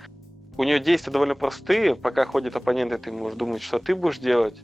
У нее действия довольно простые, пока ходят оппоненты, ты можешь думать, что ты будешь делать.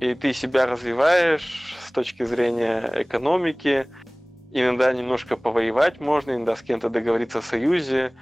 И ты себя развиваешь с точки зрения экономики. Иногда немножко повоевать можно, иногда с кем-то договориться о союзе.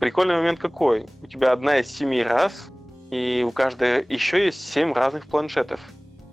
Прикольный момент какой? У тебя одна из семи раз, и у каждой еще есть семь разных планшетов.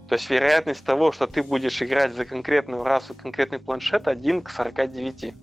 То есть вероятность того, что ты будешь играть за конкретную расу, конкретный планшет, 1 к 49.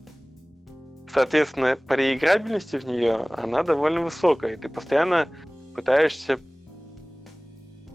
Соответственно, по реиграбельности в нее она довольно высокая, и ты постоянно пытаешься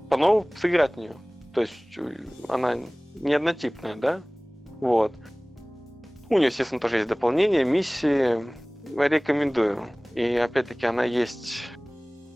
по-новому сыграть в нее. То есть э, она не однотипная, да? Вот. У нее, естественно, тоже есть дополнение, миссии. Рекомендую. И опять-таки она есть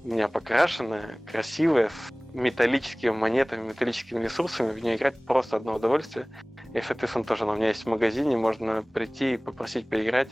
у меня покрашенная, красивая, с металлическими монетами, металлическими ресурсами. В нее играть просто одно удовольствие. И, соответственно, тоже она у меня есть в магазине, можно прийти и попросить поиграть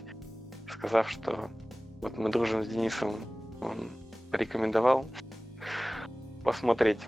сказав, что вот мы дружим с Денисом, он порекомендовал посмотреть.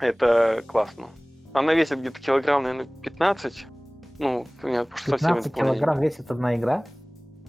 Это классно. Она весит где-то килограмм, наверное, 15. Ну, у меня 15 килограмм весит одна игра?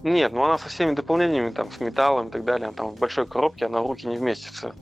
Нет, ну она со всеми дополнениями, там, с металлом и так далее. Там в большой коробке она в руки не вместится.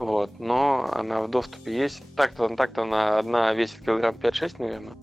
Вот, но она в доступе есть. Так-то, так-то она одна весит килограмм 5-6, наверное.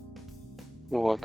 Вот.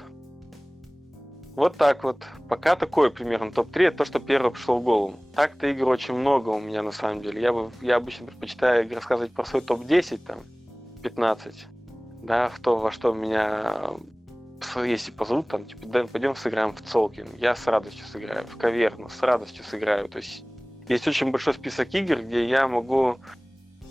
Вот так вот. Пока такой примерно топ-3, это то, что первое пришло в голову. Так-то игр очень много у меня на самом деле. Я, бы, я обычно предпочитаю рассказывать про свой топ-10, там, 15. Да, кто во что меня если позовут, там, типа, Дэн, пойдем сыграем в Цолкин. Я с радостью сыграю. В Каверну с радостью сыграю. То есть есть очень большой список игр, где я могу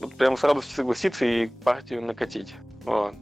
вот прямо с радостью согласиться и партию накатить. Вот.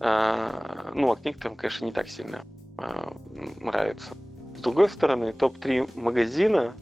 А, ну, а книг там, конечно, не так сильно. А, нравится. С другой стороны, топ-3 магазина,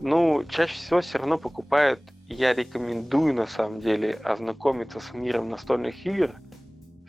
ну, чаще всего все равно покупают, я рекомендую на самом деле ознакомиться с миром настольных игр,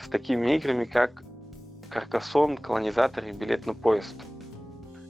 с такими играми, как Каркасон, Колонизатор и Билет на поезд.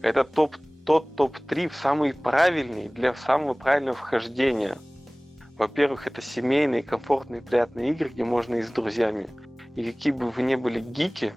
Это топ, тот топ-3 самый правильный для самого правильного вхождения. Во-первых, это семейные, комфортные, приятные игры, где можно и с друзьями. И какие бы вы ни были гики,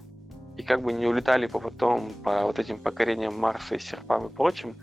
и как бы не улетали по потом по вот этим покорениям Марса и серпам и прочим,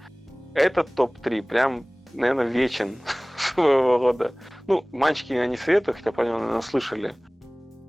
этот топ-3 прям, наверное, вечен своего рода. Ну, мальчики я не советую, хотя по нему, наверное, слышали.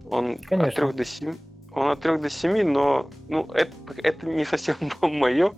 Он Конечно. от 3 до 7. Он от 3 до 7, но ну, это, это не совсем мое.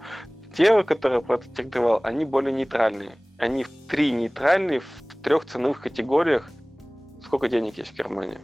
Те, которые протестировал, они более нейтральные. Они в три нейтральные в трех ценовых категориях. Сколько денег есть в Германии?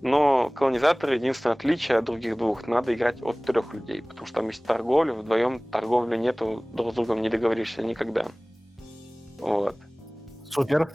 Но колонизаторы единственное отличие от других двух. Надо играть от трех людей, потому что там есть торговля, вдвоем торговли нету, друг с другом не договоришься никогда. Вот. Супер.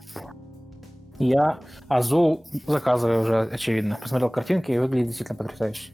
Я Азул заказываю уже, очевидно. Посмотрел картинки и выглядит действительно потрясающе.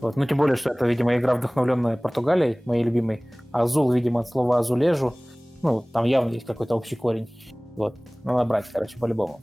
Вот. Ну, тем более, что это, видимо, игра, вдохновленная Португалией, моей любимой. Азул, видимо, от слова азулежу. Ну, там явно есть какой-то общий корень. Вот. Надо брать, короче, по-любому.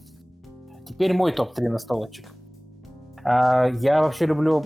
Теперь мой топ-3 настолочек. А, я вообще люблю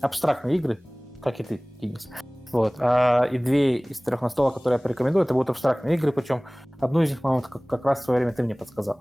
абстрактные игры, как и ты, Денис. Вот. А, и две из трех настолок, которые я порекомендую, это будут абстрактные игры, причем одну из них, по-моему, как, как раз в свое время ты мне подсказал.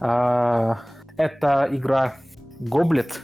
А, это игра Гоблет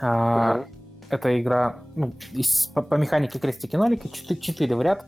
а, Это игра ну, из, по, по механике крестики-нолики, 4, 4 в ряд.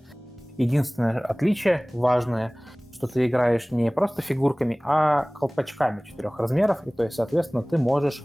Единственное отличие важное, что ты играешь не просто фигурками, а колпачками четырех размеров, и то есть, соответственно, ты можешь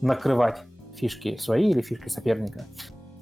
накрывать фишки свои или фишки соперника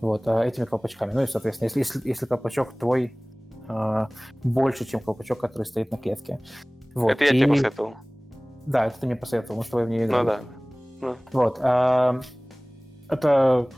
вот, а, этими колпачками. Ну и, соответственно, если, если, если колпачок твой э, больше, чем колпачок, который стоит на клетке. Вот. Это я и... тебе посоветовал. Да, это ты мне посоветовал, мы с тобой в нее играли. Ну да. Ну. Вот. А, это,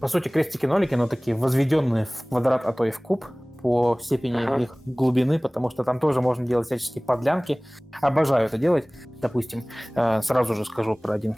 по сути, крестики-нолики, но такие возведенные в квадрат, а то и в куб по степени ага. их глубины, потому что там тоже можно делать всяческие подлянки. Обожаю это делать. Допустим, э, сразу же скажу про один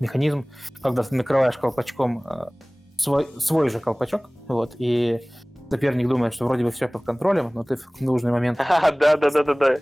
механизм, когда ты накрываешь колпачком э, свой, свой же колпачок, вот, и соперник думает, что вроде бы все под контролем, но ты в нужный момент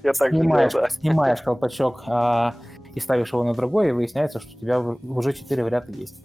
я так снимаешь, делал, да. снимаешь колпачок а, и ставишь его на другой, и выясняется, что у тебя уже четыре варианта есть.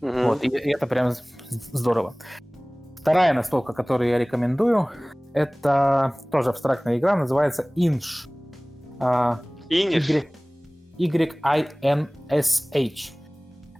Угу. Вот, и, и это прям здорово. Вторая настолка, которую я рекомендую, это тоже абстрактная игра, называется Inch. А, Y, Y-I-N-S-H.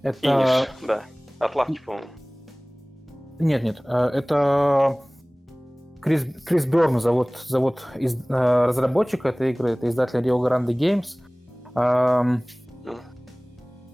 Это... Inch, да. От лавки, по-моему. Нет, нет, э, это Крис, Крис Берн зовут, зовут из, э, разработчика этой игры, это издатель Rio Grande Games.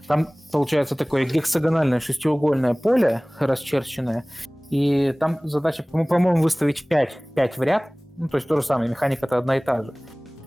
Там получается такое гексагональное шестиугольное поле расчерченное, и там задача, по-моему, выставить 5, 5 в ряд, ну, то есть то же самое, механика это одна и та же.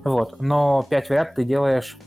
Вот, но 5 в ряд ты делаешь,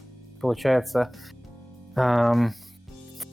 получается, эм,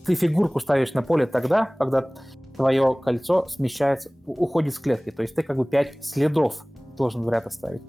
ты фигурку ставишь на поле тогда, когда твое кольцо смещается, уходит с клетки. То есть ты как бы 5 следов должен в ряд оставить.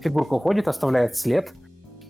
Фигурка уходит, оставляет след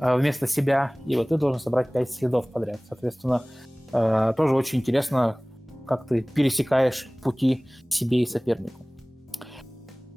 э, вместо себя, и вот ты должен собрать 5 следов подряд. Соответственно, э, тоже очень интересно, как ты пересекаешь пути себе и сопернику.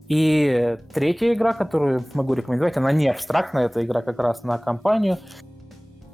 И третья игра, которую могу рекомендовать, она не абстрактная, это игра как раз на компанию.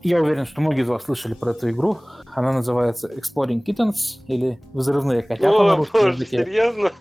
Я уверен, что многие из вас слышали про эту игру. Она называется Exploring Kittens или Взрывные котята О, на русском боже, языке. серьезно?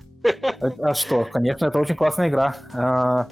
А, а что, конечно, это очень классная игра. А,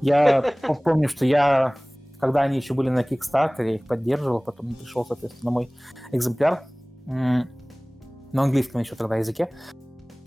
я помню, что я, когда они еще были на Kickstarter, я их поддерживал, потом пришел, соответственно, мой экземпляр на английском еще тогда языке.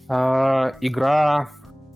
А, игра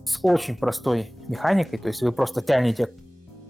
с очень простой механикой, то есть вы просто тянете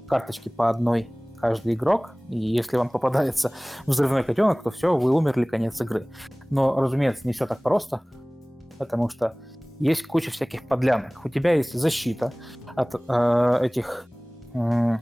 карточки по одной каждый игрок, и если вам попадается взрывной котенок, то все, вы умерли, конец игры. Но, разумеется, не все так просто, потому что есть куча всяких подлянок. У тебя есть защита от э, этих э,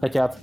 котят.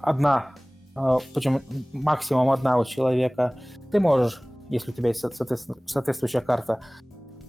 Одна, э, причем максимум одна у человека. Ты можешь, если у тебя есть соответствующая карта,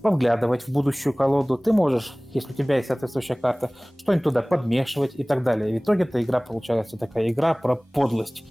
подглядывать в будущую колоду. Ты можешь, если у тебя есть соответствующая карта, что-нибудь туда подмешивать и так далее. В итоге эта игра получается такая игра про подлость.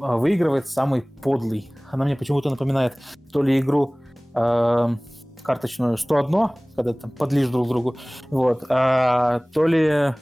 А, выигрывает самый подлый. Она мне почему-то напоминает то ли игру э, карточную 101, когда там подлишь друг другу, вот, а, то ли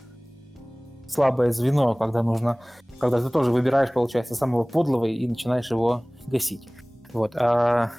слабое звено, когда нужно, когда ты тоже выбираешь, получается, самого подлого и начинаешь его гасить. Вот. А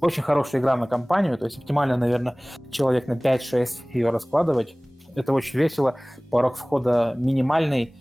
очень хорошая игра на компанию, то есть оптимально, наверное, человек на 5-6 ее раскладывать. Это очень весело. Порог входа минимальный.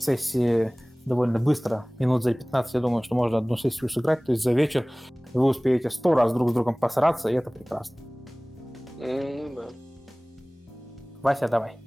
Сессии довольно быстро, минут за 15, я думаю, что можно одну сессию сыграть. То есть за вечер вы успеете сто раз друг с другом посраться, и это прекрасно. Mm, да. Вася, давай.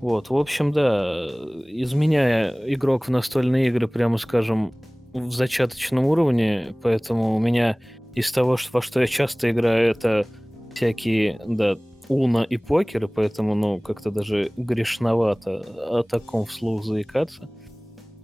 Вот, в общем, да, изменяя игрок в настольные игры, прямо скажем, в зачаточном уровне, поэтому у меня из того, во что я часто играю, это всякие, да, Уна и покеры, поэтому, ну, как-то даже грешновато о таком вслух заикаться.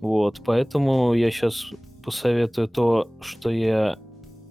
Вот, поэтому я сейчас посоветую то, что я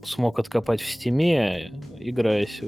смог откопать в стиме, играясь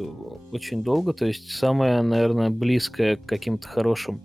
очень долго. То есть самое, наверное, близкое к каким-то хорошим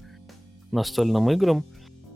настольным играм.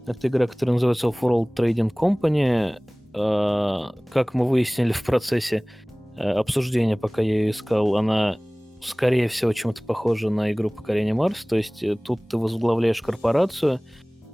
Это игра, которая называется World Trading Company. А, как мы выяснили в процессе, э, обсуждения, пока я ее искал, она скорее всего чем-то похожа на игру покорения Марс. То есть э, тут ты возглавляешь корпорацию,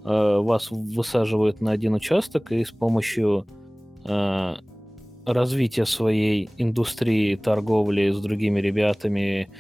э, вас высаживают на один участок, и с помощью э, развития своей индустрии торговли с другими ребятами,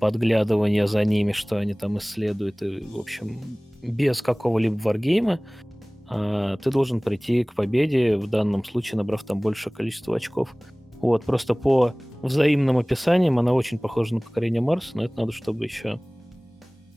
подглядывания за ними, что они там исследуют, и, в общем, без какого-либо варгейма, э, ты должен прийти к победе, в данном случае набрав там большее количество очков. Вот, просто по взаимным описаниям она очень похожа на покорение Марса, но это надо, чтобы еще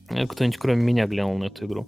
э, кто-нибудь кроме меня глянул на эту игру.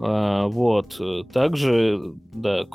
А, вот. Также, да,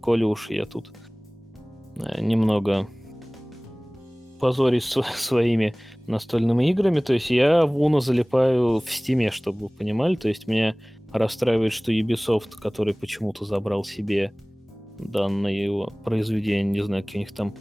коли уж я тут э, немного позорюсь своими настольными играми, то есть я в Uno залипаю в стиме, чтобы вы понимали, то есть меня расстраивает, что Ubisoft, который почему-то забрал себе данное его произведение, не знаю, какие у них там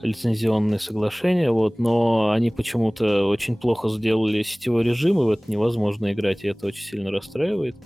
лицензионные соглашения, вот, но они почему-то очень плохо сделали сетевой режим, и в это невозможно играть, и это очень сильно расстраивает.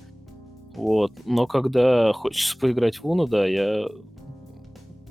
Вот. Но когда хочется поиграть в Uno, да, я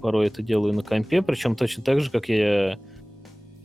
порой это делаю на компе, причем точно так же, как я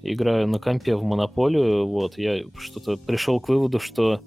играю на компе в Монополию, вот, я что-то пришел к выводу, что,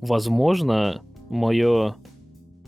возможно, мое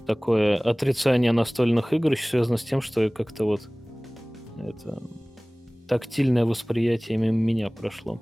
такое отрицание настольных игр связано с тем, что я как-то вот это тактильное восприятие мимо меня прошло.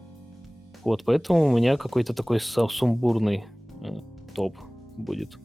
Вот, поэтому у меня какой-то такой сумбурный э, топ будет.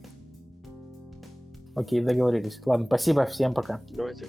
Окей, договорились. Ладно, спасибо, всем пока. Давайте.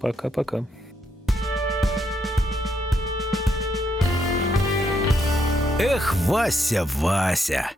Пока-пока. Эх, Вася, Вася!